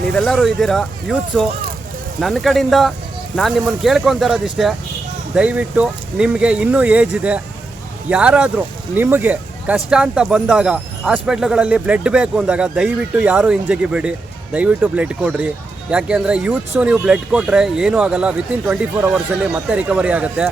ನೀವೆಲ್ಲರೂ ಇದ್ದೀರಾ? ಯೂತ್ಸು ನನ್ನ ಕಡೆಯಿಂದ ನಾನು ನಿಮ್ಮನ್ನು ಕೇಳ್ಕೊತಾ ಇರೋದಿಷ್ಟೇ ದಯವಿಟ್ಟು ನಿಮಗೆ ಇನ್ನೂ ಏಜ್ ಇದೆ. ಯಾರಾದರೂ ನಿಮಗೆ ಕಷ್ಟ ಅಂತ ಬಂದಾಗ, ಹಾಸ್ಪಿಟ್ಲ್ಗಳಲ್ಲಿ ಬ್ಲಡ್ ಬೇಕು ಅಂದಾಗ ದಯವಿಟ್ಟು ಯಾರೂ ಹಿಂಜಗಿಬೇಡಿ. ದಯವಿಟ್ಟು ಬ್ಲಡ್ ಕೊಡ್ರಿ. ಯಾಕೆಂದರೆ ಯೂತ್ಸು ನೀವು ಬ್ಲಡ್ ಕೊಟ್ಟರೆ ಏನೂ ಆಗಲ್ಲ. ವಿತಿನ್ ಟ್ವೆಂಟಿ ಫೋರ್ ಅವರ್ಸಲ್ಲಿ ಮತ್ತೆ ರಿಕವರಿ ಆಗುತ್ತೆ.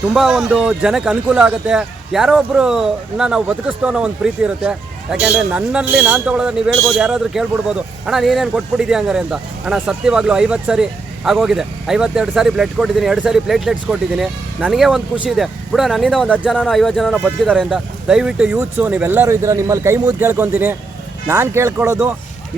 ತುಂಬ ಒಂದು ಜನಕ್ಕೆ ಅನುಕೂಲ ಆಗುತ್ತೆ. ಯಾರೋ ಒಬ್ಬರನ್ನ ನಾವು ಬದುಕಿಸ್ತೋ ಅನ್ನೋ ಒಂದು ಪ್ರೀತಿ ಇರುತ್ತೆ. ಯಾಕೆಂದರೆ ನನ್ನಲ್ಲಿ ನಾನು ತೊಗೊಳೋದ್ರೆ ನೀವು ಹೇಳ್ಬೋದು, ಯಾರಾದರೂ ಕೇಳ್ಬಿಡ್ಬೋದು. ಅಣ್ಣ, ನೀನೇನು ಕೊಟ್ಬಿಟ್ಟಿದ್ಯಾ ಹಂಗಾರೆ? ಅಂತ. ಅಣ್ಣ, ಸತ್ಯವಾಗ್ಲೂ ಐವತ್ತು ಸರಿ ಆಗೋಗಿದೆ. ಐವತ್ತೆರಡು ಸಾರಿ ಬ್ಲಡ್ ಕೊಟ್ಟಿದ್ದೀನಿ, ಎರಡು ಸಾರಿ ಪ್ಲೇಟ್ಲೆಟ್ಸ್ ಕೊಟ್ಟಿದ್ದೀನಿ. ನನಗೆ ಒಂದು ಖುಷಿ ಇದೆ. ಬಿಡ, ನನ್ನಿಂದ ಒಂದು ಹತ್ತು ಜನನೋ, ಐವತ್ತು ಜನನೋ ಬದುಕಿದ್ದಾರೆ ಅಂತ. ದಯವಿಟ್ಟು ಯೂತ್ಸು ನೀವೆಲ್ಲರೂ ಇದ್ದೀರ ನಿಮ್ಮಲ್ಲಿ ಕೈ ಮುಗಿದು ಕೇಳ್ಕೊತೀನಿ. ನಾನು ಕೇಳ್ಕೊಳ್ಳೋದು,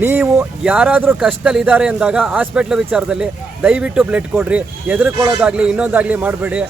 ನೀವು ಯಾರಾದರೂ ಕಷ್ಟದಲ್ಲಿದ್ದಾರೆ ಅಂದಾಗ ಹಾಸ್ಪಿಟ್ಲ್ ವಿಚಾರದಲ್ಲಿ ದಯವಿಟ್ಟು ಬ್ಲಡ್ ಕೊಡ್ರಿ. ಎದುರುಕೊಳ್ಳೋದಾಗಲಿ, ಇನ್ನೊಂದಾಗಲಿ ಮಾಡಬೇಡಿ.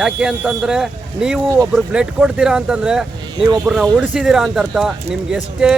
ಯಾಕೆ ಅಂತಂದರೆ, ನೀವು ಒಬ್ಬರು ಬ್ಲಡ್ ಕೊಡ್ತೀರಾ ಅಂತಂದರೆ, ನೀವು ಒಬ್ರನ್ನ ಉಳಿಸಿದ್ದೀರಾ ಅಂತ ಅರ್ಥ. ನಿಮ್ಗೆ ಎಷ್ಟೇ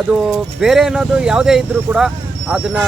ಅದು ಬೇರೆ ಅನ್ನೋದು ಯಾವುದೇ ಇದ್ದರೂ ಕೂಡ ಅದನ್ನು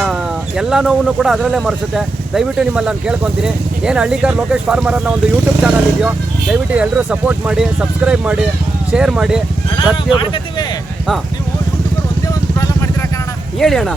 ಎಲ್ಲ ನೋವನ್ನು ಕೂಡ ಅದರಲ್ಲೇ ಮರೆಸುತ್ತೆ. ದಯವಿಟ್ಟು ನಿಮ್ಮಲ್ಲಿ ನಾನು ಕೇಳ್ಕೊತೀನಿ. ಏನು ಹಳ್ಳಿಕಾರ್ ಲೋಕೇಶ್ ಫಾರ್ಮರ್ ಅನ್ನೋ ಒಂದು ಯೂಟ್ಯೂಬ್ ಚಾನಲ್ ಇದೆಯೋ ದಯವಿಟ್ಟು ಎಲ್ಲರೂ ಸಪೋರ್ಟ್ ಮಾಡಿ ಸಬ್ಸ್ಕ್ರೈಬ್ ಮಾಡಿ ಶೇರ್ ಮಾಡಿ. ಪ್ರತಿಯೊಬ್ಬರು ಹಾಂ. ಹೇಳಿ ಅಣ್ಣ.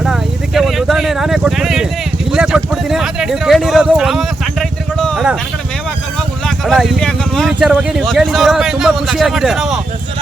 ಅಣ್ಣ ಇದಕ್ಕೆ ಒಂದು ಉದಾಹರಣೆ ನಾನೇ ಕೊಟ್ಬಿಡ್ತೀನಿ. ಇಲ್ಲೇ ಕೊಟ್ಬಿಡ್ತೀನಿ. ನೀವು ಕೇಳಿರೋದು ಅಣ್ಣ. ನನ್ನ ಕಡೆ ಮೇವ್ ಹಾಕಲ್ವಾ ಹುಲ್ಲು ಅಣ್ಣ ಹಾಕಲ್ವಾ ಈ ವಿಚಾರವಾಗಿ ನೀವು ಕೇಳಿದ್ರು ಕೇಳಿದ್ದೀರಾ? ತುಂಬಾ ಖುಷಿಯಾಗಿದೆ.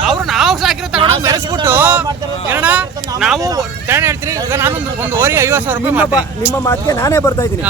ಅವ್ರು ನಾವು ಸಾಕಿರೋ ತಗೊಂಡು ಮೆರೆಸ್ಬಿಟ್ಟು ಏನಣ್ಣ ನಾವು ಕಾರಣ ಹೇಳ್ತೀನಿ ಈಗ ನಾನು ಒಂದು- ಓರಿ ಐವತ್ತು ಸಾವಿರ ರೂಪಾಯಿ ನಿಮ್ಮ ಮಾಡ್ತೀನಿ. ನಿಮ್ಮ ಮಾತಿಗೆ ನಾನೇ ಬರ್ತಾ ಇದ್ದೀನಿ.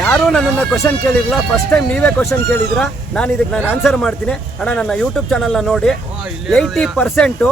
ಯಾರೂ ನನ್ನನ್ನು ಕ್ವಶನ್ ಕೇಳಿರಲ್ಲ ಫಸ್ಟ್ ಟೈಮ್ ನೀವೇ ಕ್ವಶನ್ ಕೇಳಿದ್ರ ನಾನು ಇದಕ್ಕೆ ನಾನು ಆನ್ಸರ್ ಮಾಡ್ತೀನಿ. ಅಣ್ಣ ನನ್ನ ಯೂಟ್ಯೂಬ್ ಚಾನಲ್ನ ನೋಡಿ. ಏಯ್ಟಿ ಪರ್ಸೆಂಟು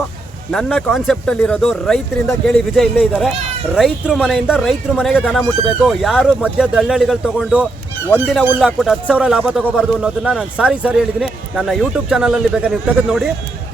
ನನ್ನ ಕಾನ್ಸೆಪ್ಟಲ್ಲಿರೋದು ರೈತರಿಂದ ಕೇಳಿ ವಿಜಯ್ ಇಲ್ಲೇ ಇದ್ದಾರೆ. ರೈತರು ಮನೆಯಿಂದ ರೈತರು ಮನೆಗೆ ದನ ಮುಟ್ಟಬೇಕು ಯಾರು ಮಧ್ಯ ದಳ್ಳಾಳಿಗಳು ತಗೊಂಡು ಒಂದಿನ ಹುಲ್ಲು ಹಾಕ್ಬಿಟ್ಟು ಹತ್ತು ಸಾವಿರ ಲಾಭ ತೊಗೋಬಾರ್ದು ಅನ್ನೋದನ್ನ ನಾನು ಸಾರಿ ಸಾರಿ ಹೇಳಿದ್ದೀನಿ. ನನ್ನ ಯೂಟ್ಯೂಬ್ ಚಾನಲಲ್ಲಿ ಬೇಕಾದ್ರೆ ನೀವು ತೆಗೆದು ನೋಡಿ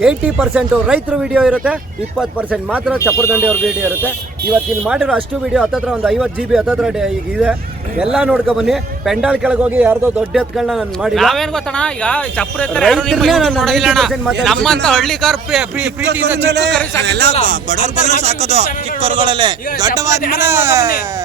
ಏಯ್ಟಿ ಪರ್ಸೆಂಟು ರೈತರು ವೀಡಿಯೋ ಇರುತ್ತೆ, ಇಪ್ಪತ್ತು ಪರ್ಸೆಂಟ್ ಮಾತ್ರ ಚಪ್ಪರದಂಡಿಯವ್ರ ವೀಡಿಯೋ ಇರುತ್ತೆ. ಇವತ್ತು ಇಲ್ಲಿ ಮಾಡಿರೋ ಅಷ್ಟು ವೀಡಿಯೋ ಹತ್ತತ್ರ ಒಂದು ಐವತ್ತು ಜಿ ಬಿ ಹತ್ತತ್ರ ಈಗ ಇದೆ. ಎಲ್ಲ ನೋಡ್ಕೊ ಬನ್ನಿ. ಪೆಂಡಾಲ್ ಕೆಳಗೆ ಹೋಗಿ ಯಾರ್ದೋ ದೊಡ್ಡ ಎತ್ಗಳನ್ನ ನಾನು ಮಾಡಿ ನಾವೇನ್ ಗೊತ್ತಣ್ಣ? ಈಗ ಚಪ್ರ ಎತ್ತರ ರೈತರನ್ನೇ ನಾನು 90% ಮಾತಾಡ್ಸಿದ್ದೀನಿ. ನಮ್ಮಂತ ಹಳ್ಳಿಕಾರ್ ಪ್ರೀ- ಪ್ರೀ- ಪ್ರೀತಿಯಿಂದ ಚಿಕ್ಕ ಕರು ಎಲ್ಲ ಸಾಕಿದ್ವಲ್ಲ. ಬಡವ್ರ ಬಂದ್ರು ಸಾಕೋದು. ಚಿಕ್ಕ ಕರುಗಳಲ್ಲೇ ಈಗ ದೊಡ್ಡವಾದ್ಮೇಲೆ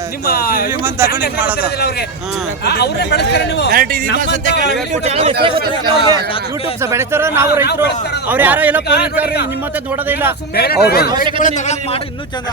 ನಿಮ್ಮ ಶ್ರೀಮಂತ ತಗೊಂಡು ಇದ್ ಮಾಡೋದು. ಅವ್ರೇ ಬೆಳೆಸ್ತಾರೆ ನೀವು. ಯೂಟ್ಯೂಬ್ ಬೆಳೆಸ್ತಾರ ನಾವು ರೈತರು. ಅವ್ರು ಯಾರೋ ಎಲ್ಲ ನಿಮ್ಮತ್ತೆ ನೋಡೋದೇ ಇಲ್ಲ. ಇನ್ನೂ ಚಂದ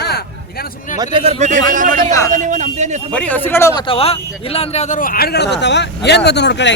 ಬರೀ ಹಸುಗಳು ಬರ್ತಾವ ಇಲ್ಲ ಅಂದ್ರೆ ಯಾವ್ದಾದ್ರು ಆಡುಗಳು ಬರ್ತಾವ ಏನ್ ಗೊತ್ತ ನೋಡ್ಕೊಳ್ಳಿ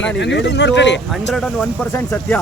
ನೋಡ್ಕೊಳ್ಳಿ. ಹಂಡ್ರೆಡ್ ಅಂಡ್ ಒನ್ ಪರ್ಸೆಂಟ್ ಸತ್ಯ.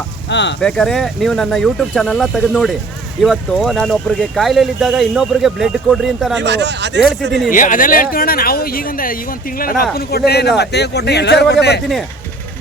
ಬೇಕಾದ್ರೆ ನೀವು ನನ್ನ ಯೂಟ್ಯೂಬ್ ಚಾನಲ್ನ ತೆಗೆದು ನೋಡಿ. ಇವತ್ತು ನಾನು ಒಬ್ಬರಿಗೆ ಇದ್ದಾಗ ಇನ್ನೊಬ್ಬರಿಗೆ ಬ್ಲಡ್ ಕೊಡ್ರಿ ಅಂತ ನಾನು ಹೇಳ್ತಿದ್ದೀನಿ ಅದೆಲ್ಲ ಹೇಳ್ತೀವಿ ನಾವು ಈಗ ಒಂದು ಈಗ ಒಂದು ಇಲ್ಲ, ಕೊಟ್ಟೆ ಬರ್ತೀನಿ.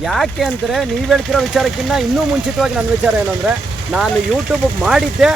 ಯಾಕೆ ಅಂದ್ರೆ ನೀವ್ ಹೇಳ್ತಿರೋ ವಿಚಾರಕ್ಕಿಂತ ಇನ್ನೂ ಮುಂಚಿತವಾಗಿ ನನ್ನ ವಿಚಾರ ಏನಂದ್ರೆ ನಾನು ಯೂಟ್ಯೂಬ್ ಮಾಡಿದ್ದೆ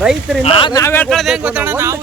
ರೈತರಿಂದ ನಾವ್ ಗೊತ್ತಣ್ಣ? ನಾವು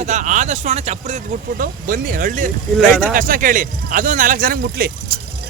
ಗೊತ್ತಾ? ಆದಷ್ಟು ಹಣ ಚಪ್ರದ ಬಿಟ್ಬಿಟ್ಟು ಬನ್ನಿ ಹಳ್ಳಿ ರೈತರ ಕಷ್ಟ ಕೇಳಿ. ಅದು ನಾಲ್ಕು ಜನಕ್ಕೆ ಮುಟ್ಲಿ.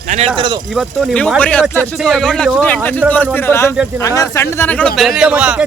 ನಾನು ಹೇಳ್ತಿರೋದು ಇವತ್ತು ನೀವು ಬರೀ ಹತ್ತು ಏಳು ಎಂಟು ತೋರಿಸ್ತೀರಲ್ಲ? ಹಂಗಾರೆ ಸಣ್ಣ ದನಗಳು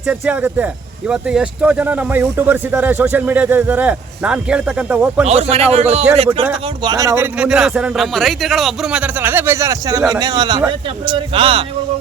ಚರ್ಚೆ ಆಗುತ್ತೆ. ಇವತ್ತು ಎಷ್ಟೋ ಜನ ನಮ್ಮ ಯೂಟ್ಯೂಬರ್ಸ್ ಇದ್ದಾರೆ ಸೋಷಿಯಲ್ ಮೀಡಿಯಾದ ಇದ್ದಾರೆ. ನಾನು ಕೇಳ್ತಕ್ಕಂಥ ಓಪನ್ ಅವ್ರ ಕ್ವಶನ್ ಅವ್ರುಗಳು ಕೇಳ್ಬಿಟ್ರೆ ನಾನು ಅವ್ರಿಗೆ ಮುಂದೆ ಸರೆಂಡರ್ ನಮ್ಮ ರೈತರುಗಳು ಒಬ್ರು ಮಾತಾಡ್ತಾರೆ ಅದೇ ಬೇಜಾರು ಅಷ್ಟೇ ನಮ್ಗೆ ಇನ್ನೇನು ಅಲ್ಲ. ಹಾ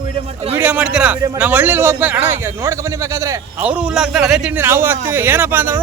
ವಿಡಿಯೋ ಮಾಡ್ತಾರೆ ವಿಡಿಯೋ ಮಾಡ್ತೀರಾ? ನಾವು ಹಳ್ಳಿಲಿ ಹೋಗ್ಬೇಕು ಅಣ್ಣ ಈಗ ನೋಡ್ಕ ಬನ್ನಿ ಬೇಕಾದ್ರೆ ಅವರು ಹುಲ್ಲು ಹಾಕ್ತಾರೆ ಅದೇ ತಿಂಡಿ ನಾವು ಹಾಕ್ತೀವಿ. ಏನಪ್ಪಾ ಅಂದ್ರೆ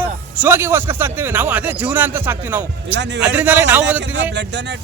ಶೋಕಿಗೋಸ್ಕರ ಸಾಕ್ತಿವಿ. ನಾವು ಅದೇ ಜೀವನ ಅಂತ ಸಾಕ್ತಿವಿ ನಾವು. ಅದರಿಂದಲೇ ನಾವು ಓದುತ್ತೀವಿ. ಬ್ಲಡ್ ಡೊನೇಟ್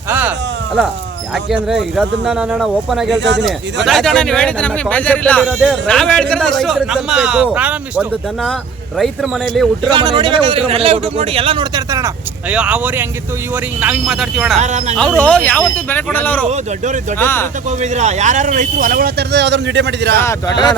ಅಲ್ಲ ಯಾಕೆಂದ್ರೆ ಇರೋದನ್ನ ನಾನು ಓಪನ್ ಆಗಿ ಹೇಳ್ತಾ ಇದ್ದೀನಿ. ಗೊತ್ತಾಯ್ತು ಅಣ್ಣ, ನೀವು ಹೇಳಿದ್ದು ನಮ್ಗೆ ಬೇಜಾರಿಲ್ಲ. ನಾವ್ ಹೇಳ್ತಿರೋದು ಇಷ್ಟು, ನಮ್ಮ ಪ್ರಾರಂಭ ಒಂದು ದನ ರೈತರ ಮನೆಯಲ್ಲಿ ಹುಟ್ಟರ ನೋಡಿ ಎಲ್ಲ ಯೂಟ್ಯೂಬ್ ನೋಡಿ ಎಲ್ಲ ನೋಡ್ತಾ ಇರ್ತಾರಣ ಅಯ್ಯೋ ಆ ಓರಿ ಹಂಗಿತ್ತು ಈ ಓರಿ ಹಿಂಗ್ ನಾವ್ ಹಿಂಗ್ ಮಾತಾಡ್ತೀವಿ ಅವ್ರು ನಂಗೆ ಅವರು. ಯಾವತ್ತೂ ಬೆಲೆ ಕೊಡಲ್ಲ ಅವರು. ದೊಡ್ಡವರು ದೊಡ್ಡ ಹಾ. ತನಕ ಹೋಗಿದ್ದೀರಾ? ಯಾರು ರೈತರು ಹೊಲ ತರದ ಯಾವ್ದಾದ್ರು ವಿಡಿಯೋ ಮಾಡಿದಿರಾ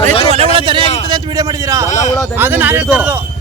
ರೈತರು ಹೊಲ ಆಗಿರ್ತದೆ ಅಂತ ವಿಡಿಯೋ ಮಾಡಿದಿರಾ ಅದನ್ನ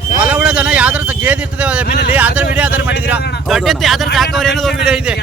ಜನ. ಹೊಲ ಉಳ ದನ ಯಾವ್ದಾರ ಗೇದ್ ಇರ್ತದೆ ಜಮೀನಲ್ಲಿ ಅದ್ರ ವಿಡಿಯೋ ಅದ್ರ ಮಾಡಿದಿರಾ ದೊಡ್ಡ ಎತ್ತು ಯಾವ್ದಾರ ಸಾಕವ್ರ ಅನ್ನೋದು ವಿಡಿಯೋ ಇದೆ.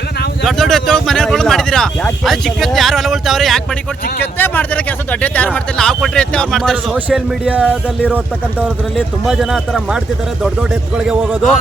ದೊಡ್ಡ ದೊಡ್ಡ ಎತ್ತು ಮನೆಗಳು ಮಾಡಿದಿರಾ ಅದು ಚಿಕ್ಕ ಎತ್ತು ಯಾರು ಹೊಲ ಉಳ್ತಾವ್ರೆ? ಯಾಕೆ ಮಾಡಿ ಕೊಟ್ಟು ಚಿಕ್ಕ ಎತ್ತೇ ಮಾಡ್ತಾರೆ ಕೆಲಸ? ದೊಡ್ಡ ಎತ್ತು ಯಾರು ಮಾಡ್ತಾರೆ ನಾವು ಕೊಟ್ರೆ ಎತ್ತೆ ಅವ್ರು ಮಾಡ್ತಾರೆ ಸೋಷಿಯಲ್ ಮೀಡಿಯಾದಲ್ಲಿ ಮೀಡಿಯಾದಲ್ಲಿರೋತಕ್ಕಂಥದ್ರಲ್ಲಿ ತುಂಬಾ ಜನ ಆ ಥರ ಮಾಡ್ತಿದ್ದಾರೆ. ದೊಡ್ಡ ದೊಡ್ಡ ಎತ್ತುಗಳಿಗೆ ಹೋಗೋದು.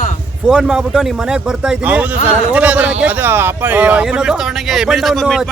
ಫೋನ್ ಮಾಡ್ಬಿಟ್ಟು ನಿಮ್ಮ ಮನೆಗೆ ಬರ್ತಾ ಇದ್ದೀನಿ.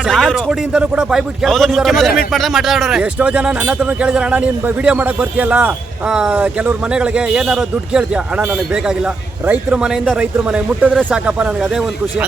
ಚಾರ್ಜ್ ಕೊಡಿ ಅಂತಾನು ಕೂಡ ಬಾಯ್ಬಿಟ್ಟು ಕೇಳ್ಕೊಂಡಿದ್ದಾರೆ ಎಷ್ಟೋ ಜನ ನನ್ನ ಹತ್ರ ಕೇಳಿದಾರೆ ಅಣ್ಣ ನೀನು ವಿಡಿಯೋ ಮಾಡಕ್ ಬರ್ತೀಯಲ್ಲ? ಕೆಲವ್ರ ಮನೆಗಳಿಗೆ ಏನಾರು ದುಡ್ಡು ಕೇಳ್ತೀಯ? ಅಣ್ಣ ನನಗೆ ಬೇಕಾಗಿಲ್ಲ. ರೈತರ ಮನೆಯಿಂದ ರೈತರ ಮನೆಗೆ ಮುಟ್ಟಿದ್ರೆ ಸಾಕಪ್ಪ ನನಗೆ ಅದೇ ಒಂದು ಖುಷಿ.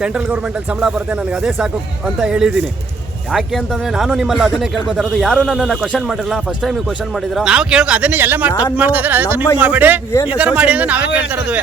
ಸೆಂಟ್ರಲ್ ಗೌರ್ಮೆಂಟ್ ಅಲ್ಲಿ ಸಂಬಳ ಬರುತ್ತೆ ನನಗೆ ಅದೇ ಸಾಕು ಅಂತ ಹೇಳಿದ್ದೀನಿ. ಯಾಕೆ ಅಂತಂದ್ರೆ ನಾನು ನಿಮ್ಮಲ್ಲಿ ಅದನ್ನೇ ಕೇಳ್ಕೊತಾ ಇರೋದು. ಯಾರು ನನ್ನನ್ನು ಕ್ವಶನ್ ಮಾಡಿರಲ್ಲ? ಫಸ್ಟ್ ಟೈಮ್ ನೀವು ಕ್ವಶನ್ ಮಾಡಿದ್ರ ನಾವು ಕೇಳ್ಕೊ ಅದನ್ನೇ ಎಲ್ಲ ಮಾಡಿ ತಪ್ಪು ಮಾಡ್ತಾ ಇದ್ದಾರೆ. ಅದೇ ತರ ನಮ್ಮ ನೀವು ಮಾಡಬೇಡಿ. ಈ ತರ ಮಾಡಿ ಅಂತ ನಾವೇ ಕೇಳ್ತಾ ಇರೋದು.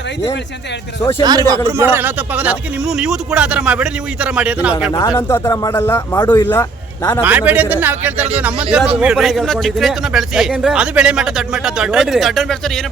ಸೋಷಿಯಲ್ ಮೀಡಿಯಾ ಎಲ್ಲ ತಪ್ಪಾಗೋದು ಅದಕ್ಕೆ ನಿಮ್ಮನ್ನು ನೀವು ಕೂಡ ಆ ತರ ಮಾಡಬೇಡಿ. ನೀವು ಈ ತರ ಮಾಡಿ ಅಂತ ನಾವು. ನಾನಂತೂ ಆ ತರ ಮಾಡಲ್ಲ ಮಾಡೂ ಇಲ್ಲ. ನಾನು ಮಾಡಬೇಡಿ ಅಂತ ನಾವು ಕೇಳ್ತಾ ಇರೋದು. ನಮ್ಮಂತ ಚಿಕ್ಕ. ರೈತನ ಬೆಳೆಸಿ. ಅದು ಬೆಳೆ ಮಟ್ಟ ದೊಡ್ಡ ಮಟ್ಟ ದೊಡ್ಡ. ದೊಡ್ಡ ಬೆಳೆಸೋರು ಏನು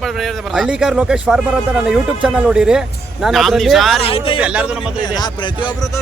ಹಳ್ಳಿಕಾರ್ ಲೋಕೇಶ್ ಫಾರ್ಮರ್ ಅಂತ ನನ್ನ ಯೂಟ್ಯೂಬ್ ಚಾನಲ್ ನೋಡಿರಿ. ನಾನು ಅದರಲ್ಲಿ ಎಲ್ಲರದು ನಮ್ಮ ಹತ್ರ ಇದೆ. ಪ್ರತಿಯೊಬ್ಬರದ್ದು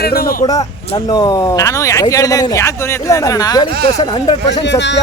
ಎಲ್ಲರನ್ನು ಕೂಡ ನಾನು ನಾನು ಯಾಕೆ ಹೇಳಿದೆ ಯಾಕೆ ಧ್ವನಿ ಎತ್ತಲ್ಲ ಹಂಡ್ರೆಡ್ ಪರ್ಸೆಂಟ್ ಸತ್ಯ.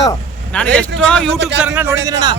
ನಾನು ಎಷ್ಟೋ ಯೂಟ್ಯೂಬ್ ಚಾನಲ್ ನೋಡಿದ್ದೀನಿ ಅಣ್ಣ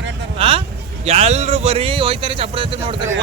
ಆ? ಎಲ್ರು ಬರೀ ಹೋಯ್ತಾರೆ ಚಪ್ರದ ನೋಡ್ತಾರೆ.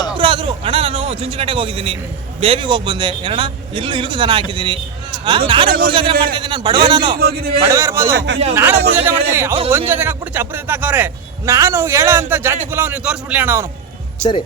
ಒಬ್ರು ಆದ್ರು ಅಣ್ಣ ನಾನು ಚುಂಚುಕಟ್ಟೆಗೆ ಹೋಗಿದ್ದೀನಿ. ಬೇಬಿಗೆ ಹೋಗಿ ಬಂದೆ. ಏನಣ್ಣ? ಇಲ್ಲೂ ಇಲ್ಗೂ ದನ ಹಾಕಿದ್ದೀನಿ. ನಾನು ಮೂರು ಜೊತೆ ನಾನು ಬಡವ ನಾನು ಬಡವ ಇರ್ಬೋದು. ನಾನು ಮೂರು ಜೊತೆ ಮಾಡ್ತೀನಿ. ಅವ್ರು ಒಂದ್ ಜೊತೆಗೆ ಹಾಕ್ಬಿಟ್ಟು ಚಪ್ರ ಹಾಕವ್ರೆ. ನಾನು ಹೇಳೋ ಅಂತ ಜಾತಿ ಕುಲ ಅವ್ನಿಗೆ ತೋರಿಸ್ಬಿಡ್ಲಿ ಅಣ್ಣ ಅವನು. ಸರಿ.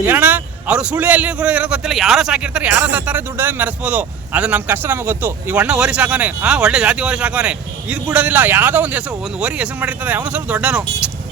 ಏನಣ್ಣ? ಅವ್ರು ಸುಳಿಯಲ್ಲಿ ಇರೋದು ಗೊತ್ತಿಲ್ಲ. ಯಾರೋ ಸಾಕಿರ್ತಾರೆ ಯಾರೋ ಸತ್ತಾರೆ ದುಡ್ಡು ಮೆರೆಸ್ಬೋದು. ಅದು ನಮ್ ಕಷ್ಟ ನಮಗೆ ಗೊತ್ತು. ಈ ಒಣ್ಣ ಓರಿ ಸಾಕೋನೆ ಹಾ ಒಳ್ಳೆ ಜಾತಿ ಓರಿ ಸಾಕೋನೆ ಇದು ಬಿಡೋದಿಲ್ಲ. ಯಾವ್ದೋ ಒಂದು ಹೆಸರು ಒಂದು ಓರಿ ಹೆಸರು ಮಾಡಿರ್ತದೆ. ಅವನು ಸ್ವಲ್ಪ ದೊಡ್ಡನು.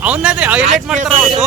ಅವನ್ನೇ ಹೈಲೈಟ್ ಮಾಡ್ತಾರ ಹೊರತು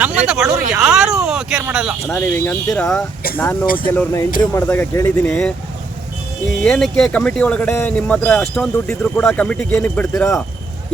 ನಮ್ಮಂತ ಬಡವರು ಯಾರು ಕೇರ್ ಮಾಡಲ್ಲ. ಅಣ್ಣ ನೀವು ಹಿಂಗೆ ಅಂತೀರಾ? ನಾನು ಕೆಲವ್ರನ್ನ ಇಂಟರ್ವ್ಯೂ ಮಾಡಿದಾಗ ಕೇಳಿದ್ದೀನಿ. ಈ ಏನಕ್ಕೆ ಕಮಿಟಿ ಒಳಗಡೆ ನಿಮ್ಮ ಹತ್ರ ಅಷ್ಟೊಂದು ದುಡ್ಡಿದ್ರು ಕೂಡ ಕಮಿಟಿಗೆ ಏನಕ್ಕೆ ಬಿಡ್ತೀರಾ?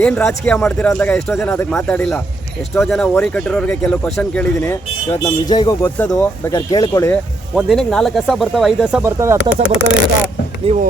ಏನು ರಾಜಕೀಯ ಮಾಡ್ತೀರಾ ಅಂದಾಗ ಎಷ್ಟೋ ಜನ ಅದಕ್ಕೆ ಮಾತಾಡಿಲ್ಲ. ಎಷ್ಟೋ ಜನ ಓರಿ ಕಟ್ಟಿರೋರಿಗೆ ಕೆಲವು ಕ್ವಶನ್ ಕೇಳಿದ್ದೀನಿ. ಇವತ್ತು ನಮ್ಮ ವಿಜಯ್ಗೂ ಗೊತ್ತದು. ಬೇಕಾದ್ರೆ ಕೇಳ್ಕೊಳ್ಳಿ. ಒಂದು ದಿನಕ್ಕೆ ನಾಲ್ಕು ಹಸ ಬರ್ತವೆ ಐದು ಹಸ ಬರ್ತವೆ ಹತ್ತು ಹಸ ಬರ್ತವೆ ಅಂತ ನೀವು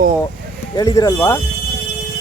ಹೇಳಿದಿರಲ್ವಾ?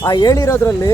ಆ ಹೇಳಿರೋದ್ರಲ್ಲಿ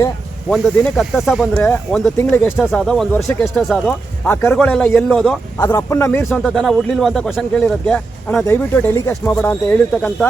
ಒಂದು ದಿನಕ್ಕೆ ಹತ್ತು ಸಹ ಬಂದರೆ ಒಂದು ತಿಂಗಳಿಗೆ ಎಷ್ಟು ಸಾದೋ ಅದೋ ಒಂದು ವರ್ಷಕ್ಕೆ ಎಷ್ಟು ಸಾದೋ ಅದೋ. ಆ ಕರುಗಳೆಲ್ಲ ಎಲ್ಲೋದು. ಅದ್ರ ಅಪ್ಪನ್ನ ಮೀರಿಸುವಂಥ ದನ ಉಡ್ಲಿಲ್ವ ಅಂತ ಕ್ವಶನ್ ಕೇಳಿರೋದಕ್ಕೆ ಅಣ್ಣ ದಯವಿಟ್ಟು ಟೆಲಿಕಾಸ್ಟ್ ಮಾಡಬೇಡ ಅಂತ ಹೇಳಿರ್ತಕ್ಕಂಥ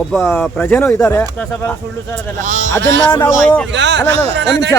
ಒಬ್ಬ ಪ್ರಜೆನೂ ಇದ್ದಾರೆ. ಅದನ್ನ ನಾವು ಅಲ್ಲ ಅಲ್ಲ, ನಿಮಿಷ.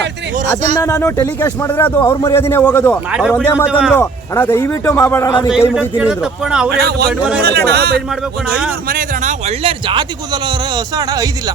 ಅದನ್ನ ನಾನು ಟೆಲಿಕಾಸ್ಟ್ ಮಾಡಿದ್ರೆ ಅದು ಅವ್ರ ಮರ್ಯಾದಿನೇ ಹೋಗೋದು. ಅವ್ರು ಒಂದೇ ಮಾತಂದ್ರು. ಅಣ್ಣ ದಯವಿಟ್ಟು ಮಾಡಬೇಡ ಅಣ್ಣ ನೀ ಕೈ ಮುಗಿತೀನಿ ಅಂದ್ರು. ತಪ್ಪೋಣ ಅವ್ರು ಅಣ್ಣ, ಒಂದು ಊರಲ್ಲಿ ಅಣ್ಣ, ಬೈಲ್ ಮಾಡ್ಬೇಕು ಒಂದು ಐನೂರು ಮನೆ ಇದ್ರಣ್ಣ ಒಳ್ಳೆ ಜಾತಿ ಕೂದಲ ಹೊಸ ಅಣ್ಣ ಐದಿಲ್ಲ.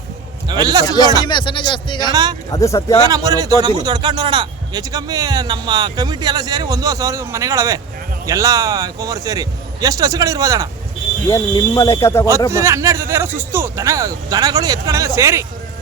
ಅವೆಲ್ಲ. ಜಾಸ್ತಿ ಅಣ್ಣ ಅದು ಸತ್ಯ. ಈಗ ನಮ್ಮೂರಲ್ಲಿ ಒಪ್ಕೊಳ್ತೀನಿ. ನಮ್ಮೂರು ದೊಡ್ಡ ನೋಡೋಣ. ಹೆಚ್ಚು ಕಮ್ಮಿ ನಮ್ಮ ಕಮಿಟಿ ಎಲ್ಲ ಸೇರಿ ಒಂದು ಸಾವಿರ ಮನೆಗಳವೆ. ಎಲ್ಲ ಕೋಮರ್ ಸೇರಿ. ಎಷ್ಟು ಹಸುಗಳಿರ್ಬೋದಣ್ಣ ಏನ್ ನಿಮ್ಮ ಲೆಕ್ಕ ತಗೊಂಡ್ರೆ ಹನ್ನೆರಡು ಜೊತೆ ಇರೋ ಸುಸ್ತು. ದನ ದನಗಳು ಎತ್ಕೊಂಡೆಲ್ಲ ಸೇರಿ.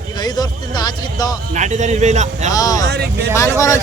ಈಗ ಐದು ವರ್ಷದಿಂದ ಆಚೆಗಿದ್ದ ನಾಟಿದಾರೆ ಈಗ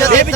ಬೇಬಿ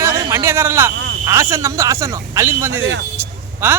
ಅಂದ್ರೆ ಮಂಡ್ಯದಾರಲ್ಲ ಹಾಸನ್ ನಮ್ದು ಹಾಸನ್ ಅಲ್ಲಿಂದ ಬಂದಿದೀವಿ ಆ?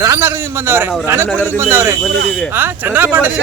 ರಾಮನಗರದಿಂದ ಬಂದವ್ರೆ. ನಾವು ರಾಮನಗರದಿಂದ ಬಂದವ್ರೆ. ಬಂದಿದ್ದೀವಿ. ಆ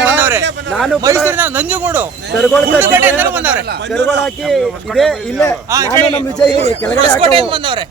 ಬಂದವ್ರೆ. ನಾನು ಕೂಡ- ಮೈಸೂರಿನ ನಂಜುಗೂಡು ಕರುಗಳು ಗುಂಡ್ಲುಪೇಟೆಯಿಂದಲೂ ಬಂದವ್ರೆ. ಕರುಗಳು ಹಾಕಿ ಇದೇ ಇಲ್ಲೇ. ಆ, ನಾನು ನಮ್ಮ ವಿಜಯ್ ಕೆಳಗಡೆ ಹೊಸಕೋಟೆಯಿಂದ ಹಾಕವು ಬಂದವ್ರೆ.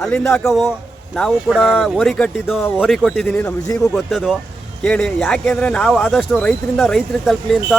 ಅಲ್ಲಿಂದ ಹಾಕವು ನಾವು ಕೂಡ ಓರಿ ಕಟ್ಟಿದ್ದು ಓರಿ ಕೊಟ್ಟಿದ್ದೀನಿ. ನಮ್ಮ ವಿಜಯ್ಗೂ ಗೊತ್ತದು. ಕೇಳಿ. ಯಾಕೆಂದ್ರೆ ನಾವು ಆದಷ್ಟು ರೈತರಿಂದ ರೈತರಿಗೆ ತಲುಪಲಿ ಅಂತ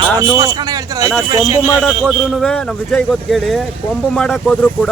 ನಾನು ಹೇಳ್ತಾರೆ, ರೈತರು ಕೊಂಬು ಮಾಡಕ್ ಹೋದ್ರು ನಮ್ಮ ವಿಜಯ್ ಗೊತ್ತು ಕೇಳಿ. ಕೊಂಬು ಮಾಡಕ್ ಹೋದ್ರು ಕೂಡ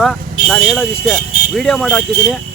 ನಾನು ಹೇಳೋದಿಷ್ಟೇ. ವಿಡಿಯೋ ಮಾಡಿ ಹಾಕಿದ್ದೀನಿ.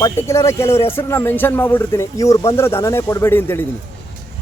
ಪರ್ಟಿಕ್ಯುಲರ್ ಕೆಲವ್ರ ಹೆಸರನ್ನ ಮೆನ್ಷನ್ ಮಾಡಿಬಿಟ್ಟಿರ್ತೀನಿ. ಇವ್ರು ಬಂದರೆ ಧನನೇ ಕೊಡಬೇಡಿ ಅಂತ ಹೇಳಿದ್ದೀನಿ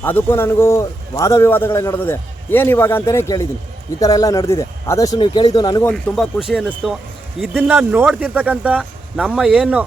ಅದಕ್ಕೂ ನನಗೂ ವಾದ ವಿವಾದಗಳೇ ನಡೆದಿದೆ. ಏನು ಇವಾಗ ಅಂತಲೇ ಕೇಳಿದ್ದೀನಿ ಈ ಥರ ಎಲ್ಲ ನಡೆದಿದೆ. ಆದಷ್ಟು ನೀವು ಕೇಳಿದ್ದು ನನಗೂ ಒಂದು ತುಂಬ ಖುಷಿ ಅನ್ನಿಸ್ತು. ಇದನ್ನು ನೋಡ್ತಿರ್ತಕ್ಕಂಥ ನಮ್ಮ ಏನು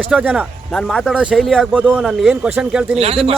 ಎಷ್ಟೋ ಜನ ನಾನು ಮಾತಾಡೋ ಶೈಲಿ ಆಗ್ಬೋದು ನಾನು ಏನು ಕ್ವಶನ್ ಕೇಳ್ತೀನಿ ಇದನ್ನ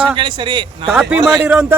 ಕಾಪಿ ಮಾಡಿರೋಂಥ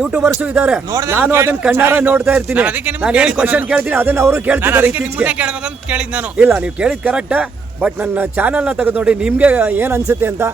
ಯೂಟ್ಯೂಬರ್ಸು ಇದ್ದಾರೆ ನಾನು ಅದನ್ನು ಕಣ್ಣಾರ ನೋಡ್ತಾ ಇರ್ತೀನಿ. ನಾನು ಏನು ಕ್ವಶನ್ ಕೇಳ್ತೀನಿ ಅದನ್ನ ಅವರು ಕೇಳ್ತಿದ್ದಾರೆ ಇತ್ತೀಚೆಗೆ. ಇಲ್ಲ ನೀವು ಕೇಳಿದ ಕರೆಕ್ಟ್ ಬಟ್ ನನ್ನ ಚಾನಲ್ನ ತೆಗೆದು ನೋಡಿ ನಿಮಗೆ ಏನು ಅನಿಸುತ್ತೆ ಅಂತ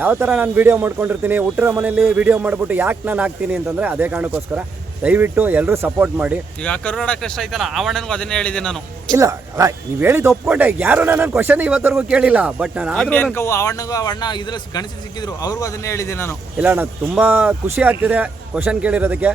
ಯಾವ ಥರ ನಾನು ವೀಡಿಯೋ ಮಾಡ್ಕೊಂಡಿರ್ತೀನಿ ಹುಟ್ಟರ ಮನೇಲಿ ವಿಡಿಯೋ ಮಾಡಿಬಿಟ್ಟು ಯಾಕೆ ನಾನು ಹಾಕ್ತೀನಿ ಅಂತಂದರೆ ಅದೇ ಕಾರಣಕ್ಕೋಸ್ಕರ ದಯವಿಟ್ಟು ಎಲ್ಲರೂ ಸಪೋರ್ಟ್ ಮಾಡಿ. ಈಗ ಕರುನಾಡ ಕೃಷ್ಣ ಐತಲ್ಲ ಅವಣ್ಣನಿಗೂ ಅದನ್ನೇ ಹೇಳಿದೆ ನಾನು. ಇಲ್ಲ ಅಲ್ಲ ನೀವು ಹೇಳಿದ್ದು ಒಪ್ಕೊಂಡೆ. ಯಾರು ನನ್ನ ಕ್ವಶನ್ ಇವತ್ತರೆಗೂ ಕೇಳಿಲ್ಲ ಬಟ್ ನಾನು ಆದರೂ ಕವು ಅವಣ್ಣಗೂ ಅವಣ್ಣ ಇದ್ರ ಗಣಸಿ ಸಿಕ್ಕಿದ್ರು ಅವ್ರಿಗೂ ಅದನ್ನೇ ಹೇಳಿದೆ ನಾನು. ಇಲ್ಲ ಅಣ್ಣ ತುಂಬ ಖುಷಿ ಆಗ್ತಿದೆ ಕ್ವಶನ್ ಕೇಳಿರೋದಕ್ಕೆ.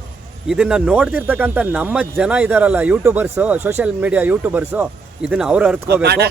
ಇದನ್ನು ನೋಡ್ತಿರ್ತಕ್ಕಂಥ ನಮ್ಮ ಜನ ಇದ್ದಾರಲ್ಲ ಯೂಟ್ಯೂಬರ್ಸು ಸೋಷಿಯಲ್ ಮೀಡಿಯಾ ಯೂಟ್ಯೂಬರ್ಸು ಇದನ್ನ ಅವ್ರು ಅರ್ತ್ಕೋಬೇಕು.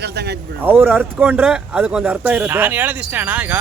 ಅವ್ರು ಅರ್ತ್ಕೊಂಡ್ರೆ ಅದಕ್ಕೊಂದು ಅರ್ಥ ಇರುತ್ತೆ. ನಾನು ಹೇಳೋದಿಷ್ಟೇ ಅಣ್ಣ. ಈಗ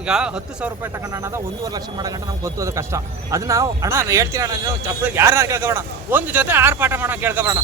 ಈಗ ಹತ್ತು ಸಾವಿರ ರೂಪಾಯಿ ತಗೊಂಡ ಅಣ್ಣ ಒಂದೂವರೆ ಲಕ್ಷ ಮಾಡಗಂಟ ನಮ್ಗೆ ಗೊತ್ತು ಅದು ಕಷ್ಟ. ಅದನ್ನ ನಾವು ಅಣ್ಣ ನಾನು ಹೇಳ್ತೀನಿ ಅಣ್ಣ ನೀವು ಚಪ್ಪಲಿ ಯಾರು ಕೇಳ್ಕೊಬೇಡ. ಒಂದು ಜೊತೆ ಆರು ಪಾಠ ಮಾಡೋಣ ಕೇಳ್ಕೊಬೇಡ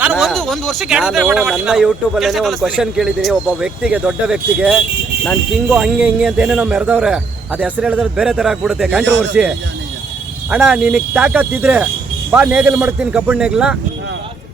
ನಾನು ಒಂದು ಒಂದು ವರ್ಷಕ್ಕೆ ನನ್ನ ಯೂಟ್ಯೂಬ್ ಅಲ್ಲಿ ಒಂದು. ಕ್ವಶನ್ ಕೇಳಿದ್ದೀನಿ. ಒಬ್ಬ ವ್ಯಕ್ತಿಗೆ ದೊಡ್ಡ ವ್ಯಕ್ತಿಗೆ ನಾನು ಕಿಂಗು ಹಂಗೆ ಹಿಂಗೆ ಅಂತ ಏನೇನೋ ಮೆರೆದವ್ರೆ ಅದು ಹೆಸರು ಹೇಳಿದ್ರೆ ಬೇರೆ ಥರ ಆಗ್ಬಿಡುತ್ತೆ ಕಾಂಟ್ರವರ್ಸಿ ಅಣ್ಣ ನಿನಗೆ ತಾಕತ್ತಿದ್ರೆ ಬಾ ನೇಗಲ್ ಮಾಡ್ತೀನಿ ಕಬ್ಬಣ್ಣ ನೇಗ್ಲ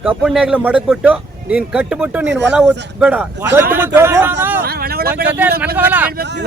ಮಡಕ್ಬಿಟ್ಟು ಮಡಗ್ಬಿಟ್ಟು ನೀನ್ ಕಟ್ಬಿಟ್ಟು ನೀನ್ ಹೊಲ ಓದ್ಬೇಡ. ಕಟ್ಬಿಟ್ಟು ಹೋಗು.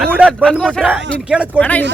ಊಡಕ್ ಬಂದ್ಬಿಟ್ರೆ ನೀನ್ ಕೇಳದ್ ಕೊಡ್ತೀನಿ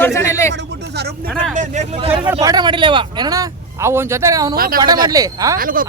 ಒಂದ್ ಜೊತೆ ಅವನು ಪಾಠ ಮಾಡ್ಲಿ?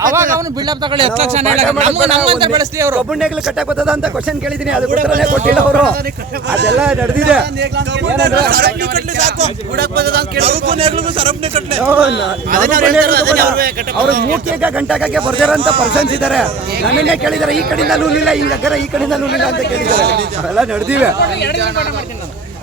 ಅವಾಗ ಅವನು ಬಿಲ್ಡಪ್ ತಗೊಳ್ಳಿ ಹತ್ತು ಲಕ್ಷ ನಮ್ಗೆ ನಮ್ಮಂತ ಬೆಳೆಸ್ಲಿ ಅವರು ಕಬ್ಬಣ ನೇಗ್ಲು ಕಟ್ಟಕ್ ಬರ್ತದ ಅಂತ ಕ್ವಶನ್ ಕೇಳಿದೀನಿ ಅದು ಕೂಡ ಕೊಟ್ಟಿಲ್ಲ ಅವರು. ಅದೆಲ್ಲ ನಡೆದಿದೆ. ಅವರು ಮೂರ್ತಿಯಾಗ ಗಂಟಾಗಕ್ಕೆ ಬರ್ದಿರೋಂಥ ಪರ್ಸನ್ಸ್ ಇದ್ದಾರೆ ನನ್ನನ್ನೇ ಕೇಳಿದಾರೆ ಈ ಕಡೆಯಿಂದ ನೂಲಿಲ್ಲ ಹಿಂಗಾರ ಈ ಕಡೆಯಿಂದ ನೂಲಿಲ್ಲ ಅಂತ ಕೇಳಿದಾರೆ. ಅವೆಲ್ಲ ನಡೆದಿವೆ.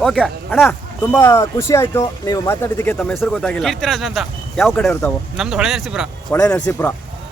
ಓಕೆ ಅಣ್ಣ. ತುಂಬಾ ಖುಷಿ ಆಯ್ತು. ನೀವು ಮಾತಾಡಿದ್ದಕ್ಕೆ ತಮ್ಮ ಹೆಸರು ಗೊತ್ತಾಗಿಲ್ಲ. ಕೀರ್ತಿರಾಜ್ ಅಂತ. ಯಾವ ಕಡೆ ಇರ್ತಾವು ನಮ್ದು ಹೊಳೆ ನರಸೀಪುರ. ಹೊಳೆ ನರಸೀಪುರ.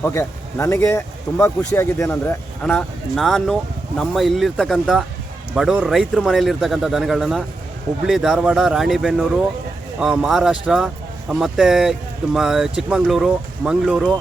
ಓಕೆ ನನಗೆ ತುಂಬ ಖುಷಿಯಾಗಿದ್ದೇನೆಂದರೆ ಅಣ್ಣ ನಾನು ನಮ್ಮ ಇಲ್ಲಿರ್ತಕ್ಕಂಥ ಬಡವ್ರ ರೈತರ ಮನೆಯಲ್ಲಿರ್ತಕ್ಕಂಥ ದನಗಳನ್ನು ಹುಬ್ಳಿ ಧಾರವಾಡ ರಾಣಿಬೆನ್ನೂರು ಮಹಾರಾಷ್ಟ್ರ ಮತ್ತು ಚಿಕ್ಕಮಂಗ್ಳೂರು ಮಂಗಳೂರು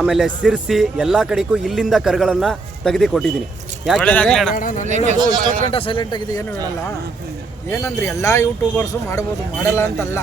ಆಮೇಲೆ ಸಿರ್ಸಿ ಎಲ್ಲ ಕಡೆಗೂ ಇಲ್ಲಿಂದ ಕರುಗಳನ್ನು ತೆಗೆದು ಕೊಟ್ಟಿದ್ದೀನಿ. ಯಾಕೆಂದರೆ ಇಷ್ಟೊತ್ತು ಗಂಟೆ ಸೈಲೆಂಟ್ ಆಗಿದೆ ಏನು ಹೇಳಲ್ಲ. ಏನಂದ್ರೆ ಎಲ್ಲಾ ಯೂಟ್ಯೂಬರ್ಸು ಮಾಡ್ಬೋದು ಮಾಡಲ್ಲ ಅಂತಲ್ಲ.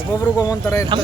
ಒಬ್ಬೊಬ್ರಿಗೆ ಒಂದೊಂಥರ ಇರ್ತಾರೆ.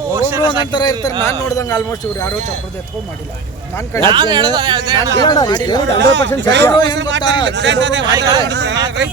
ಒಬ್ಬೊಬ್ರು ಒಂದೊಂಥರ ಇರ್ತಾರೆ. ನಾನು ನೋಡ್ದಂಗೆ ಆಲ್ಮೋಸ್ಟ್ ಇವ್ರು ಯಾರೋ ಚಪ್ರದ ಎತ್ಕೊಂಡು ಮಾಡಿಲ್ಲ. ನಾನು?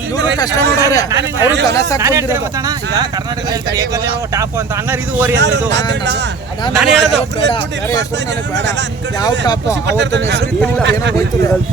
ಇವ್ರು ಕಷ್ಟ ನೋಡೋರೆ. ಅವ್ರು ದನ ಸಾಕ್ ನಾನು ಹೇಳ್ತಿರೋ ಬಂದಿರೋದು ಈಗ ಕರ್ನಾಟಕ ಹೇಳ್ತಾರೆ ಏಕದೇವ ಟಾಪ್ ಅಂತ. ಹಂಗಾರೆ ಇದು ಓರಿ ಅಂದ್ರೆ ಇದು. ನಾನು ನಾನು ಹೇಳೋದು. ಬೇಡ, ನನಗೆ ಬೇಡ. ಯಾವ ಟಾಪ್ ಅವತ್ತಿನ ಹೆಸರು ಏನೋ ಹೋಯ್ತದೆ.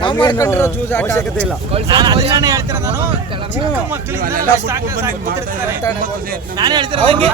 ನಾವು ಅವಶ್ಯಕತೆ ಇಲ್ಲ ನಾನು ಅದನ್ನೇ ಹೇಳ್ತಿರೋದು ನಾನು ಚಿಕ್ಕ ಮಕ್ಕಳಿಂದ ಸಾಕು. ನಾನು ಹೇಳ್ತಿರೋದು.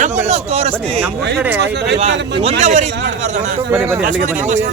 ನಮ್ಮನ್ನು. ಒಂದೇ ಇದು ಮಾಡ್ಬಾರ್ದು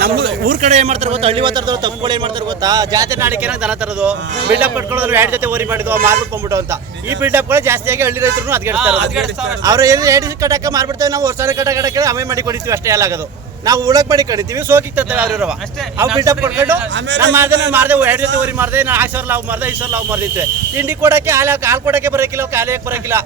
ನಮ್ದು ಊರ್ ಕಡೆ ಏನ್ ಮಾಡ್ತಾರೆ ಗೊತ್ತಾ ಹಳ್ಳಿ ವಾತಾವರಣ ತಪ್ಪುಗಳು ಏನ್ ಮಾಡ್ತಾರೆ ಗೊತ್ತಾ ಜಾತಿ ನಾಡಿಕೆ ದನ ತರೋದು ಬಿಲ್ಡಪ್ ಕಟ್ಕೊಳ್ಳೋದು ಎರಡು ಜೊತೆ ಓರಿ ಮಾಡಿದ್ವು ಮಾರ್ಬಿಟ್ಟು ಬಂದ್ಬಿಟ್ಟು ಅಂತ ಈ ಬಿಲ್ಡಪ್ಗಳು ಜಾಸ್ತಿಯಾಗಿ ಹಳ್ಳಿ ರೈತರು ಅದ್ಗೆಡ್ತಾರೆ ಅಷ್ಟೇ. ಅವ್ರು ಏನು ಎರಡು ಕಟ್ಟಕ್ಕೆ ಮಾರ್ಬಿಡ್ತೇವೆ ನಾವು ವರ್ಷ ಕಟ್ಟ ಕಟ್ಟಕ್ಕೆ ಅಮೆ ಮಾಡಿ ಕೊಡಿತೀವಿ ಅಷ್ಟೇ ಅಲ್ಲಾಗೋದು ನಾವು ಉಳಕ್ ಮಾಡಿ ಕಡಿತೀವಿ ಸೋಕಿ ತರ್ತೇವೆ ಅವ್ರು ಇರುವ? ಅಷ್ಟೇ. ಅವು ಬಿಲ್ಡಪ್ ಕೊಟ್ಕೊಂಡು ನಾನು ಮಾರ್ದೆ ನಾನು ಮಾರ್ದೆ ಎರಡು ಜೊತೆ ಓರಿ ಮಾರ್ದೆ ನಾನು ಆರು ಸಾವಿರ ಲಾವು ಮಾರ್ದೆ ಐದು ಸಾವಿರ ಲಾವ್ ಮಾರ್ದಿತ್ತು ತಿಂಡಿ ಕೊಡಕ್ಕೆ ಹಾಲು ಹಾಲು ಕೊಡಕ್ಕೆ ಬರೋಕಿಲ್ಲ ಅವ್ಕೆ ಹಾಲು ಬರೋಕಿಲ್ಲ.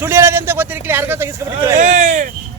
ಸುಳ್ಳು ಹೇಳೋದಂತ ಗೊತ್ತಿರಲಿಲ್ಲ ಯಾರಿಗೂ ತೆಗಿಸ್ಕೊಂಡ್ಬಿಟ್ಟಿದ್ದೇವೆ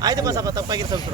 ಆಯ್ತು ಬಸಪ್ಪ ತಪ್ಪಾಗಿ ಸ್ವಲ್ಪ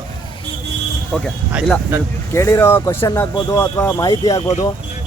ಓಕೆ ಇಲ್ಲ ನಾನು ಕೇಳಿರೋ ಕ್ವಶನ್ ಆಗ್ಬೋದು ಅಥವಾ ಮಾಹಿತಿ ಆಗ್ಬೋದು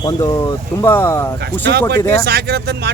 ಒಂದು ತುಂಬಾ ಖುಷಿ ಕೊಟ್ಟಿದೆ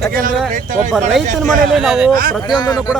ಯಾಕಂದ್ರೆ ಒಬ್ಬ ರೈತನ ಮನೆಯಲ್ಲಿ ನಾವು ಪ್ರತಿಯೊಂದನ್ನು ಕೂಡ.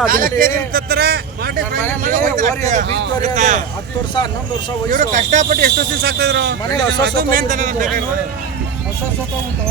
ಹತ್ತು ವರ್ಷ ಹನ್ನೊಂದು ವರ್ಷ ಇವರು ಕಷ್ಟಪಟ್ಟು ಎಷ್ಟು ವರ್ಷ ಹೊಸ ಉಂಟು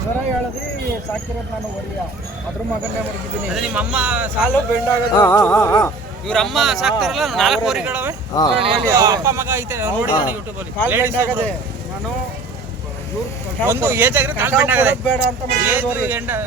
ಜ್ವರ ಹೇಳದಿ ಸಾಕಿರೋದು ನಾನು ಒರಿಯ ಅದ್ರ ಮಗನ್ನೇ ಮಡಗಿದ್ದೀನಿ ಅದು ನಿಮ್ಮ ಅಮ್ಮ ಸಾಲು ಬೆಂಡಾಗೋದು ಹಾ ಹಾ ಹಾ ಹಾ ಇವ್ರ ಅಮ್ಮ ಸಾಕ್ತಾರಲ್ಲ ನಾಲ್ಕು ಹೋರಿಗಳವೆ. ಅಪ್ಪ ಮಗ ಐತೆ ನೋಡಿ ಯೂಟ್ಯೂಬ್ ಅಲ್ಲಿ. ನಾನು ಒಂದು ಏಜ್ ಆಗಿರೋ ಕಾಲ್ ಬೆಂಡ್ ಆಗದೆ. ಬೇಡ ಅಂತ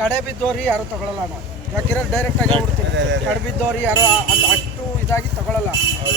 ಕಡೆ ಬಿದ್ದೋರಿ ಯಾರು ತಗೊಳಲ್ಲ ನಾನು. ಯಾಕಿರೋ ಡೈರೆಕ್ಟ್ ಆಗಿ ಬಿಡ್ತೀನಿ ಕಡೆ ಬಿದ್ದೋರಿ ಯಾರು ಅಂತ ಅಷ್ಟು ಇದಾಗಿ ತಗೊಳಲ್ಲ.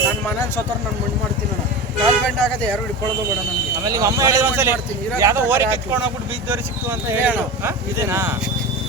ನನ್ನ ಮನೇಲಿ ಸೋತರ ನಾನು ಮಣ್ಣು ಮಾಡ್ತೀನಿ ನಾನು. ಕಾಲ್ ಬೆಂಡ್ ಆಗದೆ ಯಾರು ಹಿಡ್ಕೊಳ್ಳೋದು ಬೇಡ ನನಗೆ. ಆಮೇಲೆ ಅಮ್ಮ ಹೇಳಿದ್ರು ಒಂದ್ಸಲಿ ಮಾಡ್ತೀನಿ. ಯಾವ್ದೋ ಓರಿ. ಕಿತ್ಕೊಂಡು ಹೋಗ್ಬಿಟ್ಟು ಬಿದ್ದೋರಿ ಸಿಕ್ತು ಅಂತ ಹೇಳೋಣ ಇದೇನಾ?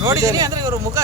ನೋಡಿದೀನಿ ಅಂದ್ರೆ ಇವರು ಮುಖ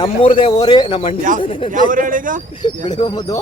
ನಮ್ಮೂರ್ದೇ ಓರಿ ನಮ್ಮ ಅಣ್ಣ ತಗೊಬಂದು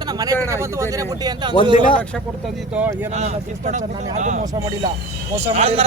ನಮ್ಮ ಮನೆ ಬಂದು ಒಂದಿನ ಬುಟ್ಟಿ ಅಂತ. ಒಂದಿನ ಲಕ್ಷ ತಂದಿದ್ದು ಏನೋ ನಾನು ಯಾರಿಗೂ ಮೋಸ ಮಾಡಿಲ್ಲ. ಮೋಸ ಮಾಡಿಲ್ಲ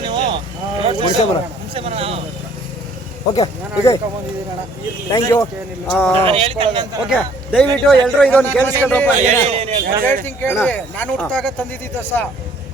ನೀವು. ಓಕೆ ಥ್ಯಾಂಕ್ ಯು ದಯವಿಟ್ಟು ಎಲ್ಲರೂ ಇದೊಂದು ಕೇಳಿಸ್ಕೊಂಡ್ರಪ್ಪ ಎರಡು ಹೇಳ್ತೀನಿ ಕೇಳಿ. ನಾನು ಹುಟ್ಟಾಗ ತಂದಿದ್ದೀತ ಸ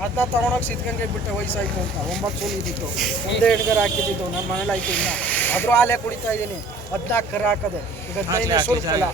ಅದನ್ನ ತಗೊಂಡೋಗಿ ಸಿದ್ಗಂಗೆ ಬಿಟ್ಟೆ ವಯಸ್ಸಾಯ್ತು ಅಂತ. ಒಂಬತ್ತು ಕೂಲಿ ಇದ್ದಿತ್ತು. ಒಂದೇ ಹಿಡ್ಗರ್ ಹಾಕಿದ್ದಿದ್ದು ನನ್ನ ಮನೇಲಿ ಆಯ್ತು ಇನ್ನ. ಆದ್ರೂ ಹಾಲೇ ಕುಡಿತಾ ಇದ್ದೀನಿ. ಹದಿನಾಲ್ಕು ಕರ ಹಾಕದೆ. ಈಗ ಹದಿನೈದು ಸುರುಕಲ್ಲ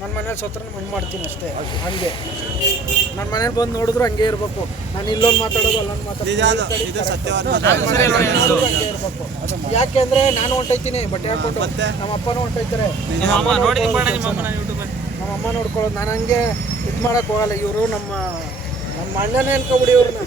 ನನ್ನ ಮನೇಲಿ ಸೊತ್ರ ಮಣ್ಣು ಮಾಡ್ತೀನಿ ಅಷ್ಟೇ. ಹಂಗೆ. ನನ್ನ ಮನೇಲಿ ಬಂದು ನೋಡಿದ್ರು ಹಂಗೆ ಇರ್ಬೇಕು. ನಾನು ಇಲ್ಲೊಂದು ಮಾತಾಡೋದು ಅಲ್ಲೊಂದು ಮಾತಾಡೋದು. ಇದು ಸತ್ಯವಾದ ಹಂಗೆ ಇರ್ಬೇಕು. ಯಾಕೆಂದ್ರೆ ನಾನು ಹೊಂಟೈತೀನಿ ಬಟ್ಟೆ ಹಾಕೊಂಡು. ನಮ್ಮ ಅಪ್ಪನೂ ಹೊಂಟೈತಾರೆ ನಿಮ್ಮ ಅಮ್ಮ ನೋಡಿದೀನಿ ನಿಮ್ಮ ಅಮ್ಮನ ಯೂಟ್ಯೂಬಲ್ಲಿ. ನಮ್ಮ ಅಮ್ಮ ನೋಡ್ಕೊಳ್ಳೋದು. ನಾನು ಹಂಗೆ ಇದು ಮಾಡಕ್ ಹೋಗಲ್ಲ. ಇವರು ನಮ್ಮ ನಮ್ಮ ಅಣ್ಣನೇ ಅನ್ಕೊಬಿಡಿ ಇವ್ರನ್ನ.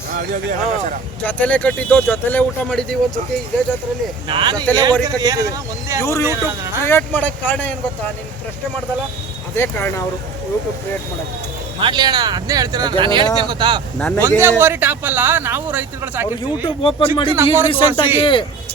ಜೊತೆಲೆ ಕಟ್ಟಿದ್ದು ಜೊತೆಲೆ ಊಟ ಮಾಡಿದೀವಿ ಒಂದ್ಸತಿ ಇದೇ ಜಾತ್ರೆಲಿ. ಜೊತೆಲೆ ಹೊರಿ ಹೇಳ್ತಿರೋದು ಕಟ್ಟಿದ್ದೀವಿ. ಇವ್ರು ಯೂಟ್ಯೂಬ್ ಕ್ರಿಯೇಟ್ ಮಾಡಕ್ ಕಾರಣ ಏನ್ ಗೊತ್ತಾ? ನೀನ್ ಪ್ರಶ್ನೆ ಮಾಡ್ದಲ್ಲ? ಅದೇ ಕಾರಣ ಅವರು ಯೂಟ್ಯೂಬ್ ಕ್ರಿಯೇಟ್ ಮಾಡೋದು ಮಾಡ್ಲಿ ಅಣ್ಣ ಅದನ್ನೇ ಹೇಳ್ತೀರ ನಾನು. ಹೇಳ್ತೀನಿ ಗೊತ್ತಾ? ನನಗೆ- ಒಂದೇ ಓರಿ ಟಾಪ್ ಅಲ್ಲ ನಾವು ರೈತರುಗಳು ಸಾಕಿ ಯೂಟ್ಯೂಬ್ ಓಪನ್ ಮಾಡಿ ರೀಸೆಂಟ್ ಆಗಿ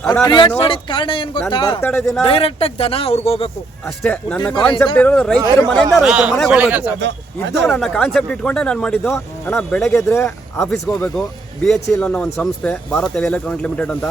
ಅಣ್ಣ, ಕ್ರಿಯೇಟ್ ನಾನು- ಮಾಡಿದ ಕಾರಣ ಏನ್ ನನ್ನ ಗೊತ್ತಾ birthday ದಿನ- ಡೈರೆಕ್ಟ್ ಆಗಿ ಜನ ಅವ್ರಿಗೆ ಹೋಗ್ಬೇಕು. ಅಷ್ಟೇ ನನ್ನ ಕಾನ್ಸೆಪ್ಟ್ ಇರೋದು ರೈತರ ಮನೆಯಿಂದ ರೈತರ ಮನೆಗೆ ಹೋಗ್ಬೇಕು. ಇದು ನನ್ನ ಕಾನ್ಸೆಪ್ಟ್ ಇಟ್ಕೊಂಡೆ ನಾನು ಮಾಡಿದ್ದು. ಅಣ್ಣ ಬೆಳಗ್ಗೆ ಎದ್ರೆ ಆಫೀಸ್ಗೆ ಹೋಗ್ಬೇಕು. ಬಿ ಎಚ್ ಇಲ್ ಅನ್ನೋ ಒಂದು ಸಂಸ್ಥೆ ಭಾರತ್ ಹೆವಿ ಎಲೆಕ್ಟ್ರಾನಿಕ್ ಲಿಮಿಟೆಡ್ ಅಂತ.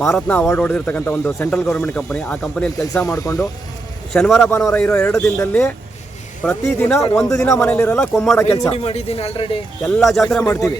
ಭಾರತ್ನ ಅವಾರ್ಡ್ ಹೊಡೆದಿರ್ತಕ್ಕಂಥ ಒಂದು ಸೆಂಟ್ರಲ್ ಗೌರ್ಮೆಂಟ್ ಕಂಪನಿ ಆ ಕಂಪನಿಯಲ್ಲಿ ಕೆಲಸ ಮಾಡಿಕೊಂಡು ಶನಿವಾರ ಭಾನುವಾರ ಇರೋ ಎರಡು ದಿನದಲ್ಲಿ ಪ್ರತಿದಿನ ಒಂದು ದಿನ ಮನೇಲಿರಲ್ಲ ಕೊಮ್ಮಾಡ ಕೆಲಸ. ರೂಢಿ ಮಾಡಿದ್ದೀನಿ ಆಲ್ರೆಡಿ ಎಲ್ಲ ಜಾತ್ರೆ ಮಾಡ್ತೀವಿ.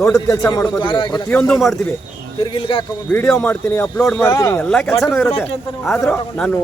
ತೋಟದ ಕೆಲಸ ಮಾಡ್ಕೋತೀವಿ. ಪ್ರತಿಯೊಂದು ಮಾಡ್ತೀವಿ. ವಿಡಿಯೋ ಮಾಡ್ತೀನಿ ಅಪ್ಲೋಡ್ ಮಾಡ್ತೀನಿ ಎಲ್ಲ ಕೆಲಸನೂ ಇರುತ್ತೆ. ಆದ್ರೂ ನಾನು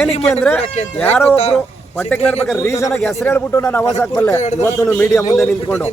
ಏನಕ್ಕೆ ಅಂದ್ರೆ ಯಾರೋ ಒಬ್ರು ಪರ್ಟಿಕ್ಯುಲರ್ ಬಗ್ಗೆ ರೀಸನ್ ಆಗಿ ಹೆಸರು ಹೇಳ್ಬಿಟ್ಟು ನಾನು ಅವಾಜ್ ಹಾಕ್ಬಲ್ಲೆ. ಇವತ್ತು ಮೀಡಿಯಾ ಮುಂದೆ ನಿಂತ್ಕೊಂಡು.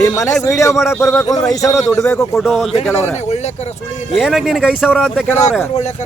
ನಿಮ್ಮ ಮನೆಗೆ ವಿಡಿಯೋ ಮಾಡಕ್ ಬರ್ಬೇಕು ಅಂದ್ರೆ ಐದು ಸಾವಿರ ದುಡ್ಡು ಬೇಕು ಕೊಡು ಅಂತ ಕೇಳವ್ರೆ. ಏನಕ್ಕೆ ನಿನಗೆ ಐದು ಸಾವಿರ ಅಂತ ಕೇಳವ್ರೆ?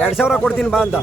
ಎರಡ್ ಸಾವಿರ ಕೊಡ್ತೀನಿ ಬಾ ಅಂತ.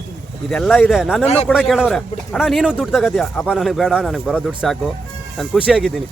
ಇದೆಲ್ಲ ಇದೆ. ನನ್ನನ್ನು ಕೂಡ ಕೇಳವ್ರೆ. ಅಣ್ಣ ನೀನು ದುಡ್ಡು ತಗೋತೀಯ? ಅಪ್ಪ ನನಗೆ ಬೇಡ ನನಗೆ ಬರೋ ದುಡ್ಡು ಸಾಕು. ನಾನು ಖುಷಿಯಾಗಿದ್ದೀನಿ.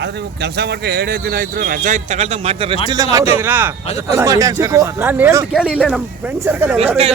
ಆದ್ರೆ ನೀವು ಕೆಲಸ ಮಾಡ್ಕೊಂಡು ಎರಡೇ ದಿನ ಇದ್ರು ರಜಾ ತಗೊಳ್ತಾ ಮಾಡ್ತಾರೆ. ರೆಸ್ಟ್ ಇಲ್ಲದೆ ಮಾಡ್ತಾ ಇದ್ದೀರಾ ಅದು ತುಂಬಾ ಟ್ಯಾಂಕ್ಸ್ ನಾನು ಹೇಳ್ದು ಕೇಳಿ ಇಲ್ಲೇ ನಮ್ಮ ಫ್ರೆಂಡ್ ಸರ್ಕಲ್ ಎಲ್ಲರೂ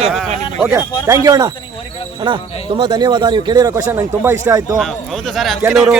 ಓಕೆ ಥ್ಯಾಂಕ್ ಯು ಅಣ್ಣ. ಅಣ್ಣ ತುಂಬಾ ಧನ್ಯವಾದ. ನೀವು ಕೇಳಿರೋ ಕ್ವಶನ್ ನಂಗೆ ತುಂಬಾ ಇಷ್ಟ ಆಯ್ತು. ಹೌದು ಸರ್ ಕೆಲವರು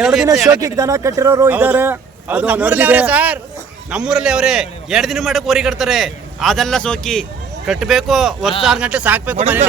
ಎರಡು ದಿನ ಶೋಕಿಗೆ ದನ ಕಟ್ಟಿರೋರು ಇದ್ದಾರೆ. ಅದು ನಡೆದಿದೆ. ಸರ್. ನಮ್ಮೂರಲ್ಲಿ ಅವರೇ. ಎರಡು ದಿನ ಮಾಡಕ್ ಹೋರಿ ಕಟ್ತಾರೆ. ಅದೆಲ್ಲ ಸೋಕಿ ಕಟ್ಟಬೇಕು ವರ್ಷ ಆರು ಗಂಟೆ ಸಾಕ್ಬೇಕು ಮನೇಲಿ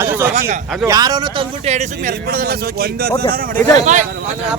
ಅದು ಸೋಕಿ. ಯಾರೋನೋ ತಂದ್ಬಿಟ್ಟು ಎಡಿಸಿ ಮೆರೆಸ್ಬಿಡೋದೆಲ್ಲ ಸೋಕಿ. ಓಕೆ. ವಿಜಯ್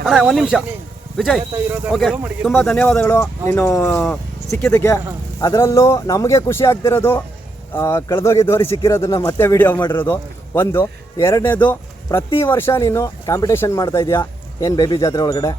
ಅಣ್ಣ ಒಂದು ನಿಮಿಷ. ವಿಜಯ್ ಓಕೆ. ತುಂಬ ಧನ್ಯವಾದಗಳು ನೀನು ಸಿಕ್ಕಿದ್ದಕ್ಕೆ. ಅದರಲ್ಲೂ ನಮಗೆ ಖುಷಿ ಆಗ್ತಿರೋದು ಕಳೆದೋಗಿ ದೋರಿ ಸಿಕ್ಕಿರೋದನ್ನ ಮತ್ತೆ ವಿಡಿಯೋ ಮಾಡಿರೋದು. ಒಂದು. ಎರಡನೇದು ಪ್ರತಿ ವರ್ಷ ನೀನು ಕಾಂಪಿಟೇಷನ್ ಮಾಡ್ತಾ ಇದೆಯಾ? ಏನು ಬೇಬಿ ಜಾತ್ರೆ ಒಳಗಡೆ?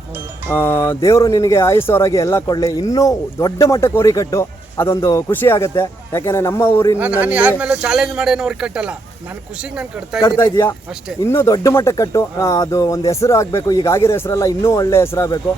ದೇವರು ನಿನಗೆ ಆಯುಸ್ವರಾಗಿ ಎಲ್ಲ ಕೊಡಲಿ. ಇನ್ನೂ ದೊಡ್ಡ ಮಟ್ಟಕ್ಕೆ ಹೋರಿ ಕಟ್ಟು. ಅದೊಂದು ಖುಷಿ ಆಗುತ್ತೆ. ಯಾಕೆಂದ್ರೆ ನಮ್ಮ ನಾನು ಊರಿನಲ್ಲಿ ಯಾರ ಮೇಲೂ ಚಾಲೆಂಜ್ ಮಾಡೇನೋ ಅವ್ರು ಕಟ್ಟಲ್ಲ. ನಾನು ಖುಷಿಗೆ ನಾನು ಕಟ್ತಾ ಕಟ್ತಾ ಇದ್ದೀನಿ ಇದೆಯಾ ಅಷ್ಟೇ. ಇನ್ನೂ ದೊಡ್ಡ ಮಟ್ಟಕ್ಕೆ ಕಟ್ಟು. ಆ, ಅದು ಒಂದು ಹೆಸರು ಆಗಬೇಕು. ಈಗ ಆಗಿರೋ ಹೆಸರಲ್ಲ ಇನ್ನೂ ಒಳ್ಳೆ ಹೆಸರಾಗಬೇಕು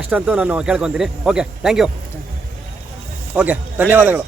ಅಷ್ಟಂತೂ ನಾನು ಕೇಳ್ಕೊತೀನಿ. ಓಕೆ ಥ್ಯಾಂಕ್ ಯು ಓಕೆ ಧನ್ಯವಾದಗಳು.